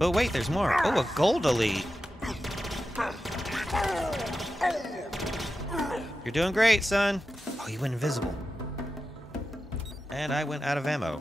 Oh, wait, there's more. Oh, a gold elite. You're doing great, son. Oh, you went invisible. And I went out of ammo.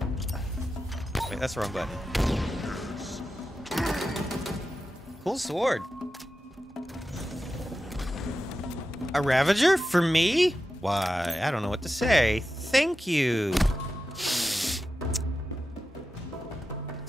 Wait, that's the wrong button. Cool sword. A Ravager? For me? Why, I don't know what to say. Thank you. It's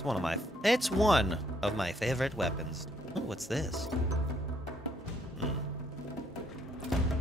one of my... It's one of my favorite weapons. Oh, what's this?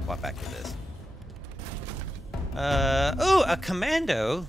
Swap back to this. Uh, oh, a commando?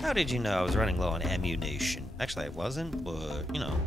How did you know I was running low on ammunition? Actually, I wasn't, but, you know.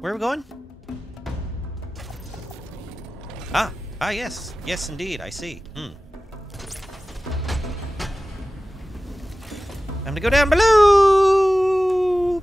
Where are we going? Ah, ah, yes. Yes, indeed, I see. Hmm. Time to go down below!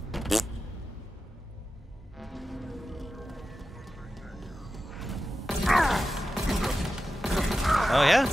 Oh, yeah?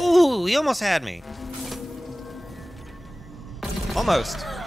Ooh, he almost had me. Almost.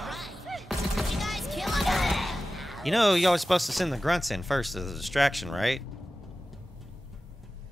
You know, y'all are supposed to send the grunts in first as a distraction, right?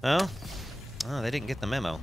No? Oh, they didn't get the memo.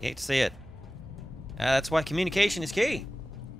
You hate to see it. Uh, that's why communication is key.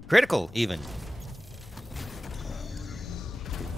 Critical, even.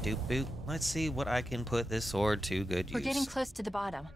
Doop boop. Let's see what I can put this sword to good use. We're getting close to the bottom.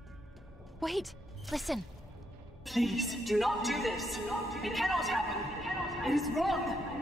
Wait, listen. Please, do not do this. It cannot happen. It is wrong.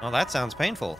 Oh, that sounds painful.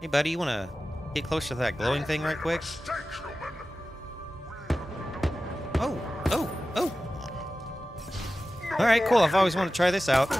Hey, buddy, you want to get closer to that glowing thing right quick? Oh, oh, oh. All right, cool. I've always wanted to try this out.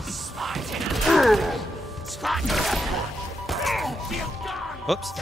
Oops.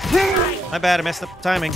My bad, I messed up the timing.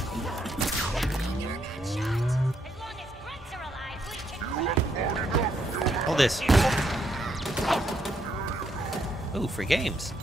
Hold this. Ooh, free games.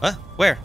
Huh? Where?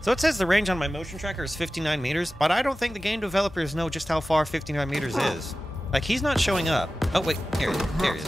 So it says the range on my motion tracker is 59 meters, but I don't think the game developers know just how far 59 meters is. Like, he's not showing up. Oh, wait. Here, he is.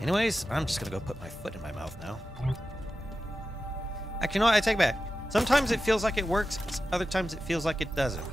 Anyways, I'm just gonna go put my foot in my mouth now. Actually, you know what? I take back. Sometimes it feels like it works, other times it feels like it doesn't.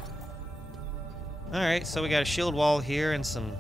Alright, so we got a shield wall here and some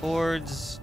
boards.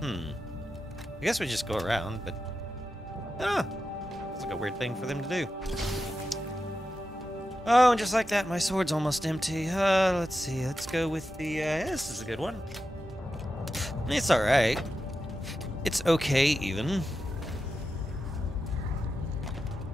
Hmm. I guess we just go around, but... Ah! It's like a weird thing for them to do. Oh, and just like that, my sword's almost empty. Uh, let's see. Let's go with the... Uh, this is a good one. It's alright. It's okay, even.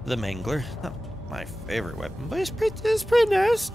The Mangler. Not my favorite weapon, but it's pretty, it's pretty nice.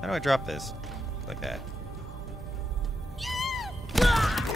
How do I drop this? Like that.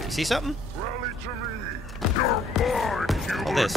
See something? Hold this.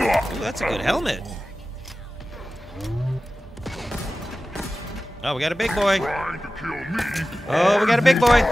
Ooh, that's a good helmet. Oh, we got a big boy. Oh, we got a big boy.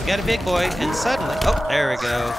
We got a big boy, and suddenly, oh, there we go.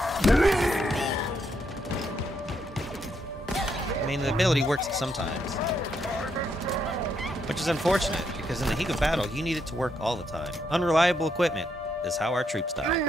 I mean, the ability works sometimes. Which is unfortunate, because in the heat of battle, you need it to work all the time. Unreliable equipment is how our troops die.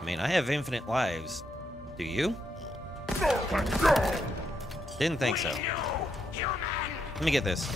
I mean, I have infinite lives. Do you? Didn't think so. Let me get this.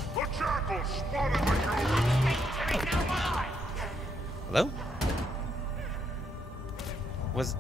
Hello? Was...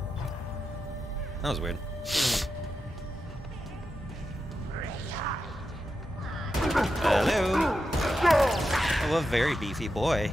That was weird. Hello? Oh, a very beefy boy.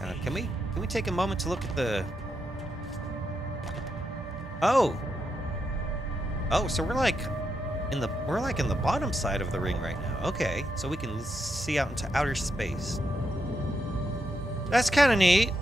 Uh, can we can we take a moment to look at the? Oh. Oh, so we're like in the we're like in the bottom side of the ring right now. Okay, so we can see out into outer space. That's kind of neat.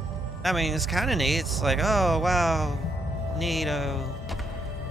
I mean, it's kind of neat. It's like, oh wow, neato,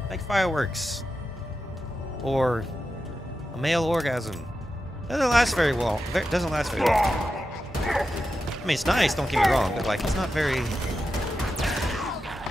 like fireworks, or a male orgasm. Doesn't last very well. Doesn't last very long. I mean, it's nice. Don't get me wrong, but like, it's not very.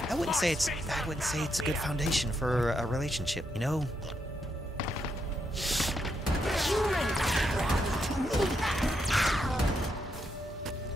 I wouldn't say it's. Wouldn't say it's a good foundation for a relationship. You know.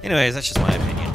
Anyways, that's just my opinion.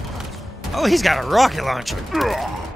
Oh, he's got a rocket launcher.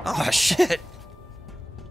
Oh shit.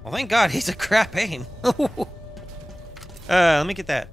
Well, thank God he's a crap aim. uh, let me get that.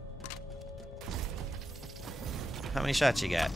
How many shots you got?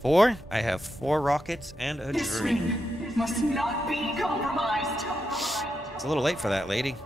Four? I have four rockets and a dream. Ring must not be compromised. It's a little late for that, lady.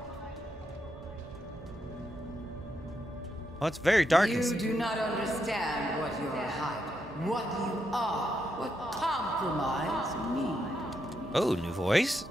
Oh, it's very dark. You ins- do not understand what you're hiding, what you are, what compromise means. Oh, new voice.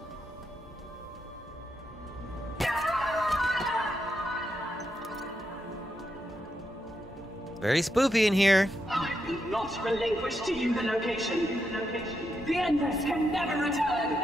Very spoopy in here. I will not relinquish to you the location. The Endless can never return.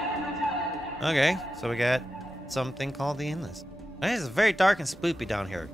Okay, so we got something called the Endless. It's very dark and spoopy down here.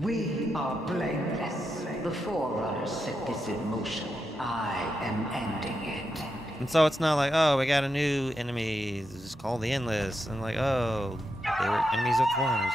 We are blameless. The Forerunner set this in motion. I am ending it. And so it's not like, oh, we got a new enemy it's called the Endless, and like, oh, they were enemies of the Foreigners.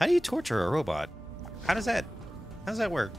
How do you torture a robot? How does that, how does that work?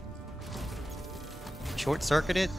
Short circuit it?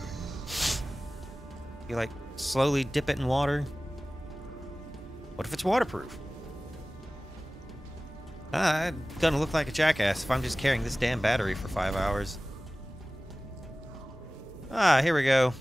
You like slowly dip it in water? What if it's waterproof? Ah, I'm gonna look like a jackass if I'm just carrying this damn battery for five hours. Ah, here we go.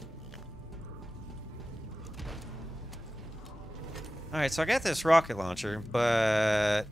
Alright, so I got this rocket launcher, but...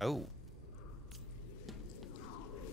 Oh.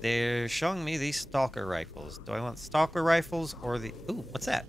They're showing me these stalker rifles. Do I want stalker rifles or the... Ooh, what's that?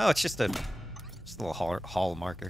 Oh, it's just a, just a little hall, hall marker.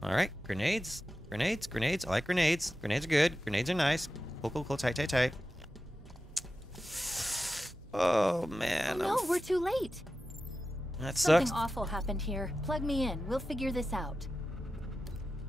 Alright, grenades. Grenades, grenades. I like grenades. Grenades are good. Grenades are nice. Cool, cool, cool. Tight, tight, tight. Oh, man. Oh, no, we're too late. that Something sucks. awful happened here. Plug me in. We'll figure this out.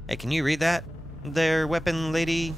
Hey, can you read that? There, weapon lady.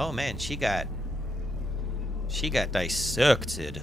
Oh man, she got she got dissected.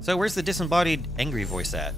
So where's the disembodied angry voice at?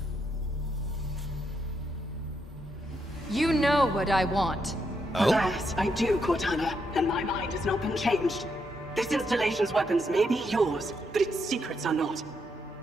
You know what I want. Oh, Alas, I do, Cortana, and my mind has not been changed. This installation's weapons may be yours, but its secrets are not.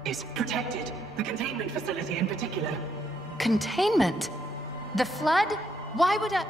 It's protected, the containment facility in particular. Containment? The flood? Why would I.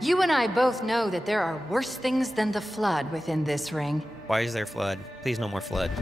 You and I both know that there are worse things than the flood within this ring. why is there flood? Please no more flood.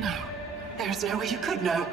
No, there's no way you could know.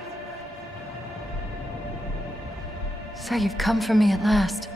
So you've come for me at last.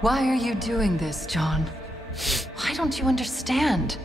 Why are you doing this, John? Why don't you understand?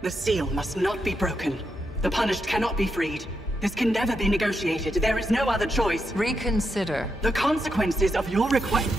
The seal must not be broken. The punished cannot be freed. This can never be negotiated. There is no other choice. Reconsider. The consequences of your request.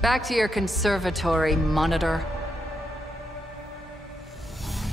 Back to your conservatory, monitor.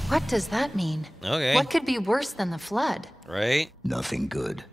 What does that mean? Okay. What could be worse than the flood? Right? Nothing good.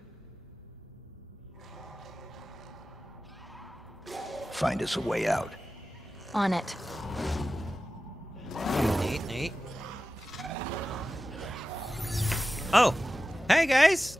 Find us a way out. On it. Neat, neat. Oh, hey guys.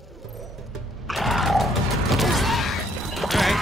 Alright.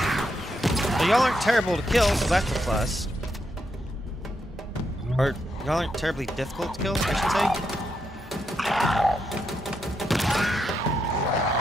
Well, y'all aren't terrible to kill, so that's a plus. Or, y'all aren't terribly difficult to kill, I should say.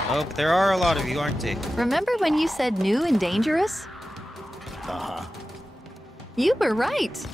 Oh, but there are a lot of you, aren't they? Remember when you said new and dangerous? Uh-huh. You were right.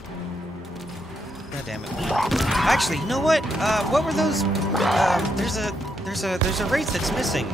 God damn it. Actually, you know what? Uh, what were those? Uh, there's a there's a there's a race that's missing.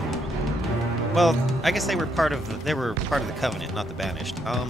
Well, I guess they were part of the, they were part of the Covenant, not the Banished. Um,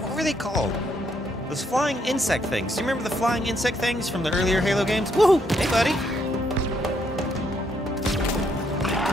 what were they called? Those flying insect things. Do you remember the flying insect things from the earlier Halo games? Woohoo! Hey, buddy.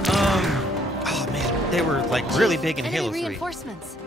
Um, oh man, they were like really big in Enemy Halo 3. reinforcements.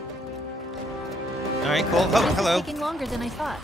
All right, cool. Oh, hello. taking longer than I thought.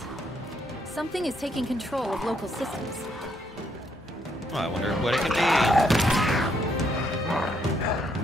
Something is taking control of local systems. Oh, I wonder what it could be.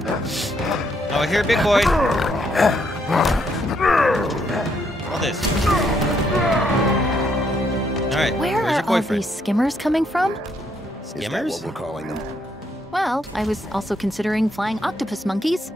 Oh, I hear a big boy. All this. All right. Where are your all these skimmers coming from? Is that Skimmers? what we're calling them? Well, I was also considering flying octopus monkeys.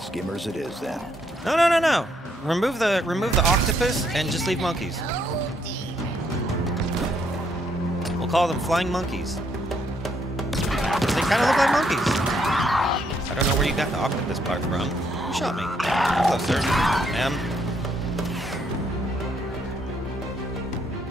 Skimmers it is, then. No, no, no, no. Remove the remove the octopus and just leave monkeys. We'll call them flying monkeys. They kind of look like monkeys. I don't know where you got the octopus part from. Who shot me? Come Closer, ma'am.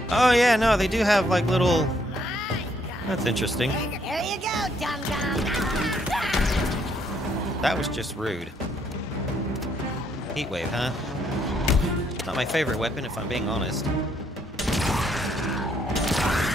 Oh yeah, no, they do have like little. That's interesting. Here you go, dum dum. That was just rude. Heat wave, huh? Not my favorite weapon, if I'm being honest.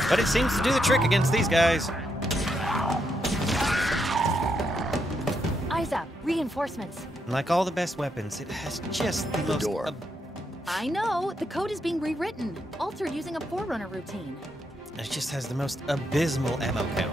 But it seems to do the trick against these guys. Reinforcements. Like all the best weapons, it has just the, The most. door. ab- I know, the code is being rewritten, altered using a Forerunner routine. it just has the most abysmal ammo count.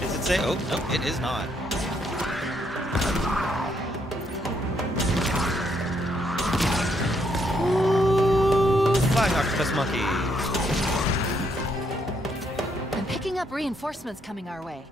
Does it say? Oh, no, it is not. Ooh, Flying octopus monkey. I'm picking up reinforcements coming our way.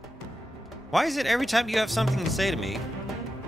Why is it every time you have something to say to me,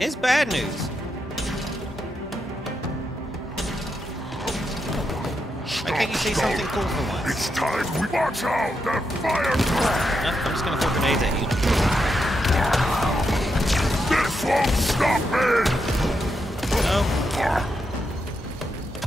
it's bad news? Why can't you say something cool for once? It's time we watch out! The fire! No, I'm just gonna throw grenades at you. This won't stop me! No.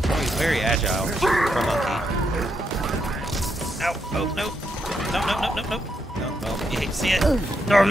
Oh, he's very agile for monkey. Ow! Oh no! No! No! No! No! No! You hate to see it. No.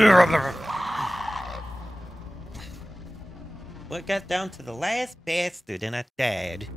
What got down to the last bastard and I died.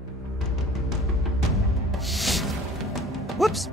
Whoops.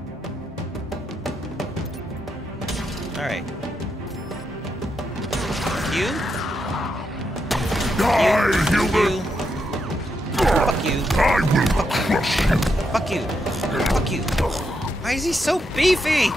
All right. You. Die, human! You. Fuck you. I will crush you! Fuck you. Fuck you. Why is he so beefy?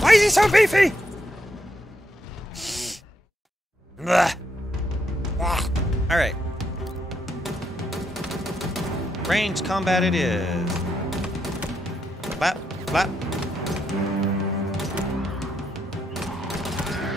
Why is he so beefy? All right. Range combat it is. Bap, bap.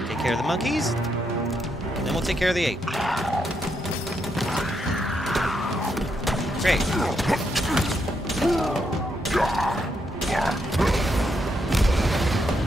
Take care of the monkeys. Then we'll take care of the ape. Great.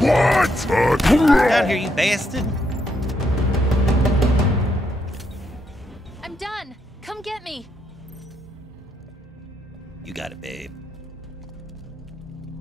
What? Down here, you bastard. I'm done. Come get me. You got it, babe.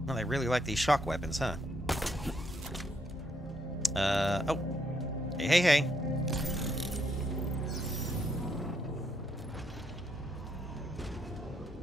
Well, they really like these shock weapons, huh? Uh, oh. Hey, hey, hey.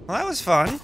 Well, that was fun.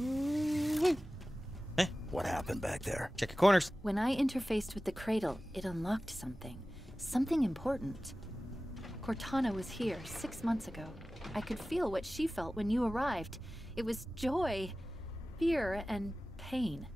Ooh-wee. What happened back there? Check your corners. When I interfaced with the cradle, it unlocked something. Something important. Cortana was here six months ago. I could feel what she felt when you arrived. It was joy, fear, and pain.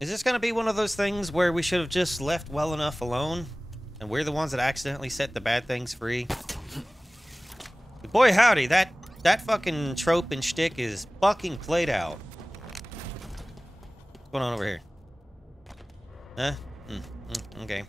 Is this gonna be one of those things where we should have just left well enough alone? And we're the ones that accidentally set the bad things free? Boy howdy, that that fucking trope and shtick is fucking played out. What's going on over here? Huh? Mm, mm, okay.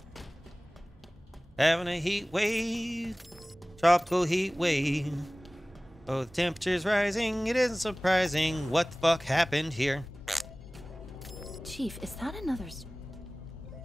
Having a heat wave. Tropical heat wave. Oh, the temperature's rising. It isn't surprising. What the fuck happened here? Chief, is that another.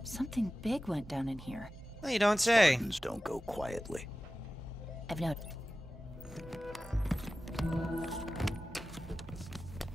Something big went down in here. Well, you don't say. Spartans don't go quietly. I've no.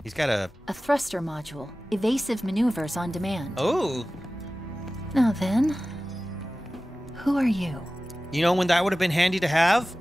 He's got a. A thruster module. Evasive maneuvers on demand. Oh, Now then. Who are you? you know when that would have been handy to have?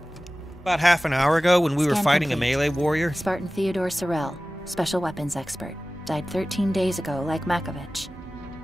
About half an hour ago when we were fighting complete. a melee warrior. Spartan Theodore Sorel, special weapons expert. Died 13 days ago, like Makovich.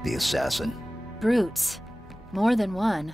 The assassin. Brutes. More than one.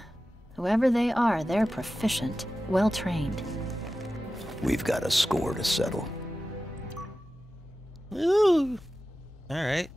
Whoever they are, they're proficient, well trained. We've got a score to settle. Ooh. All right.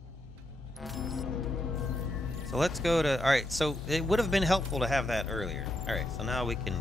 So let's go to. All right. So it would have been helpful to have that earlier. All right. So now we can.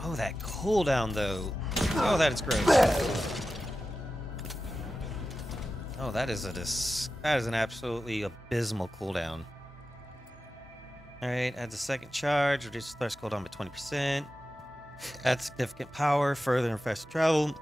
Oh, that cooldown though. Oh, that is gross. Oh, that is a dis- that is an absolutely abysmal cooldown. All right, adds a second charge, reduces thrust cooldown by 20%. Adds significant power, further and faster travel.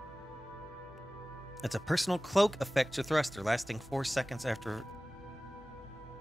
It's a personal cloak effect to thruster, lasting four seconds after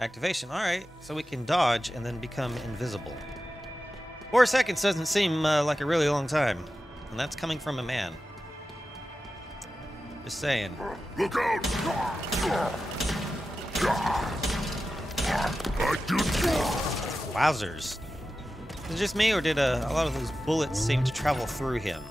activation. All right, so we can dodge and then become invisible. Four seconds doesn't seem uh, like a really long time, and that's coming from a man. Just saying. Look out! Wowzers. Is it just me, or did uh, a lot of those bullets seem to travel through him?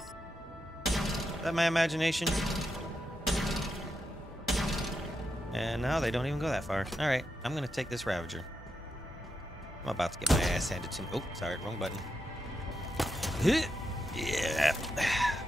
Is that my imagination? And now they don't even go that far. All right, I'm gonna take this Ravager. I'm about to get my ass handed to me. Oh, sorry, wrong button. Yeah.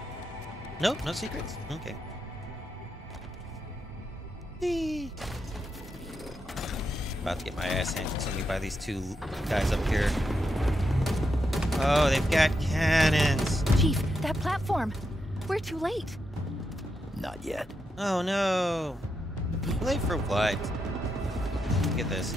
Nope, no secrets. Okay. About to get my ass handed to me by these two guys up here. Oh, they've got cannons. Chief, that platform! We're too late! Not yet. Oh no. Late for what? Get this.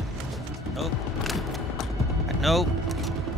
Nope. Nope.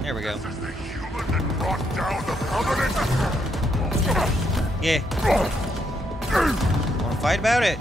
There we go. This is the human that brought down the Covenant! Yeah. Wanna fight about it?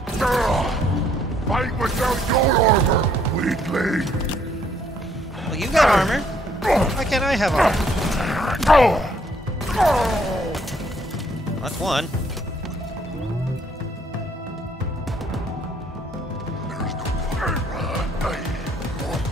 Fight without your armor, weakling! Well, you got armor. Why can't I have armor? That's one.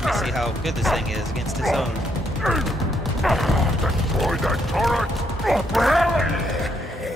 Let's see how good this thing is against its own. Destroy that turret!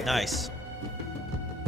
Nice.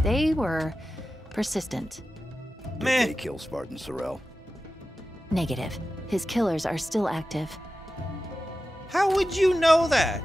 They were persistent. Did Meh. they kill Spartan Sorel? Negative. His killers are still active. How would you know that?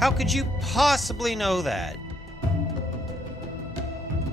How could you possibly know that?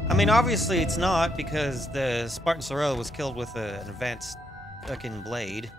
I mean, obviously it's not because the Spartan Sorel was killed with a, an advanced fucking blade.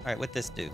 Alright, what this do?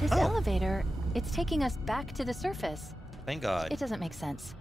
This Oh. elevator, it's taking us back to the surface. Thank God. It doesn't make sense.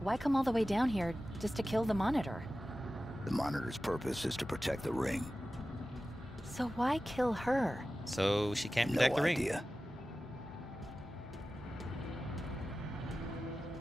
Why come all the way down here just to kill the monitor? The monitor's purpose is to protect the ring. So why kill her? So she can't No protect the ring. idea.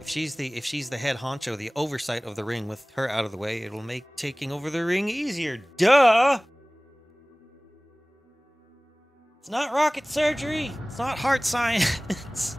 If she's the if she's the head honcho, the oversight of the ring with her out of the way, it'll make taking over the ring easier. Duh! It's not rocket surgery. It's not heart science.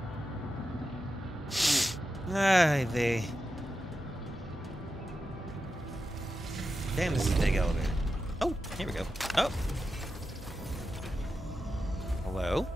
Ay, they. Damn, this is a big elevator. Oh, here we go. Oh. Hello?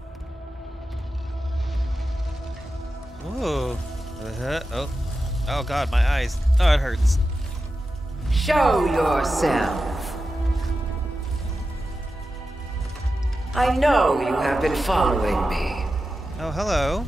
Whoa. Uh-huh. Oh. Oh god, my eyes. Oh, it hurts. Show yourself. I know you have been following me. Oh, hello.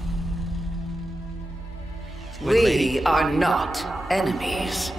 Squid lady. We are not enemies.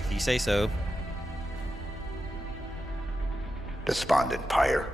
If you say so. Despondent pyre.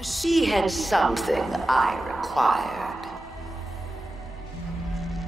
She had something I required.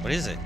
What is it?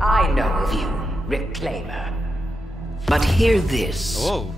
I know of you, Reclaimer. But hear this. Whoa.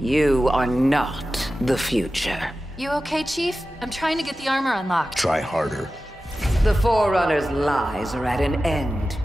You are not the future. You okay, Chief? I'm trying to get the armor unlocked. Try harder. The Forerunner's lies are at an end.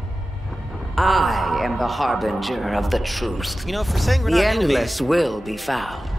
I am the harbinger of the truth. You know, for saying we're The not Endless enemies, will be found.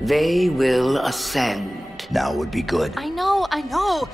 They will ascend. Now would be good. I know, I know.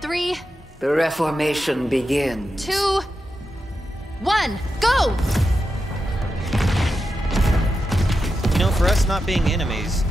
Three, The Reformation begins. two, one, go! you know, for us not being enemies,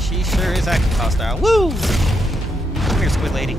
she sure is acting hostile. Woo! Come here, squid lady.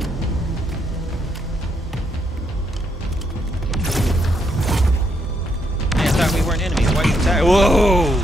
Man, I thought we weren't enemies. Why are you attacking? Whoa!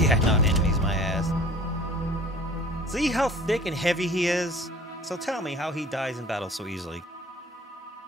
Yeah, not enemies, my ass. See how thick and heavy he is? So tell me how he dies in battle so easily.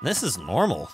This is normal.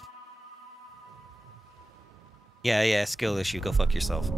Yeah, yeah, skill issue. Go fuck yourself.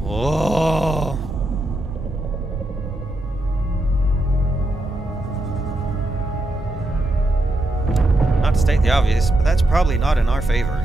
Whoa. State the obvious, but that's probably not in our favor.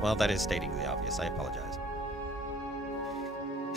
Well, that is stating the obvious. I apologize.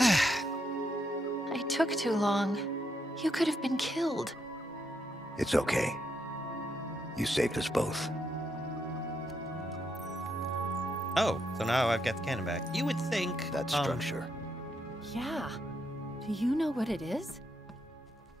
I took too long. You could have been killed. It's okay. You saved us both. Oh, so now I've got the cannon back. You would think That um, structure. Yeah. Do you know what it is?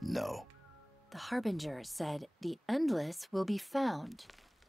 No. The Harbinger said the Endless will be found.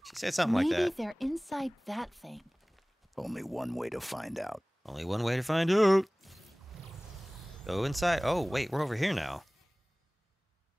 she said something like that. Maybe they're inside that thing. Only one way to find out. Only one way to find out. Go inside. Oh, wait, we're over here now.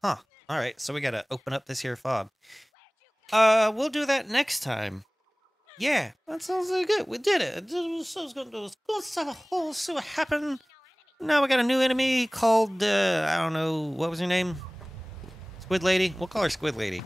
Huh. All right, so we gotta open up this here fob. Uh, we'll do that next time. Yeah, that sounds really good. We did it. So it's gonna do this cool stuff. Oh, see what happened. Now we got a new enemy called uh, I don't know what was her name. Squid Lady. We'll call her Squid Lady.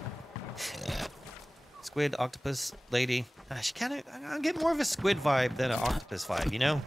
Squid Octopus Lady. Ah, she kind of I get more of a squid vibe than an octopus vibe, you know.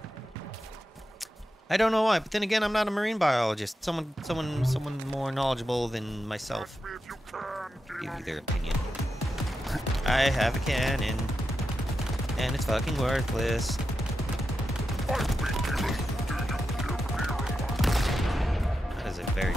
I don't know why, but then again, I'm not a marine biologist. Someone, someone, someone more knowledgeable than myself. Give you their opinion. I have a cannon, and it's fucking worthless. That is a very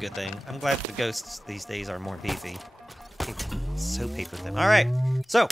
good thing. I'm glad the ghosts these days are more beefy. So paid with them. All right, so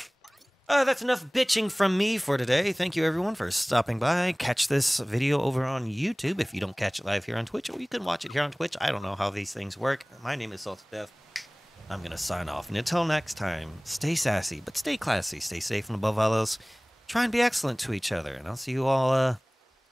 uh, that's enough bitching from me for today. Thank you everyone for stopping by. Catch this video over on YouTube if you don't catch it live here on Twitch, or you can watch it here on Twitch. I don't know how these things work. My name is Salt Death. I'm gonna sign off, and until next time, stay sassy, but stay classy, stay safe, and above all else, try and be excellent to each other. And I'll see you all uh,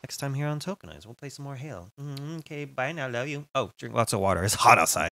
next time here on Tokenoids. We'll play some more Hail. Mm, okay, bye now. Love you. Oh, drink lots of water. It's hot outside.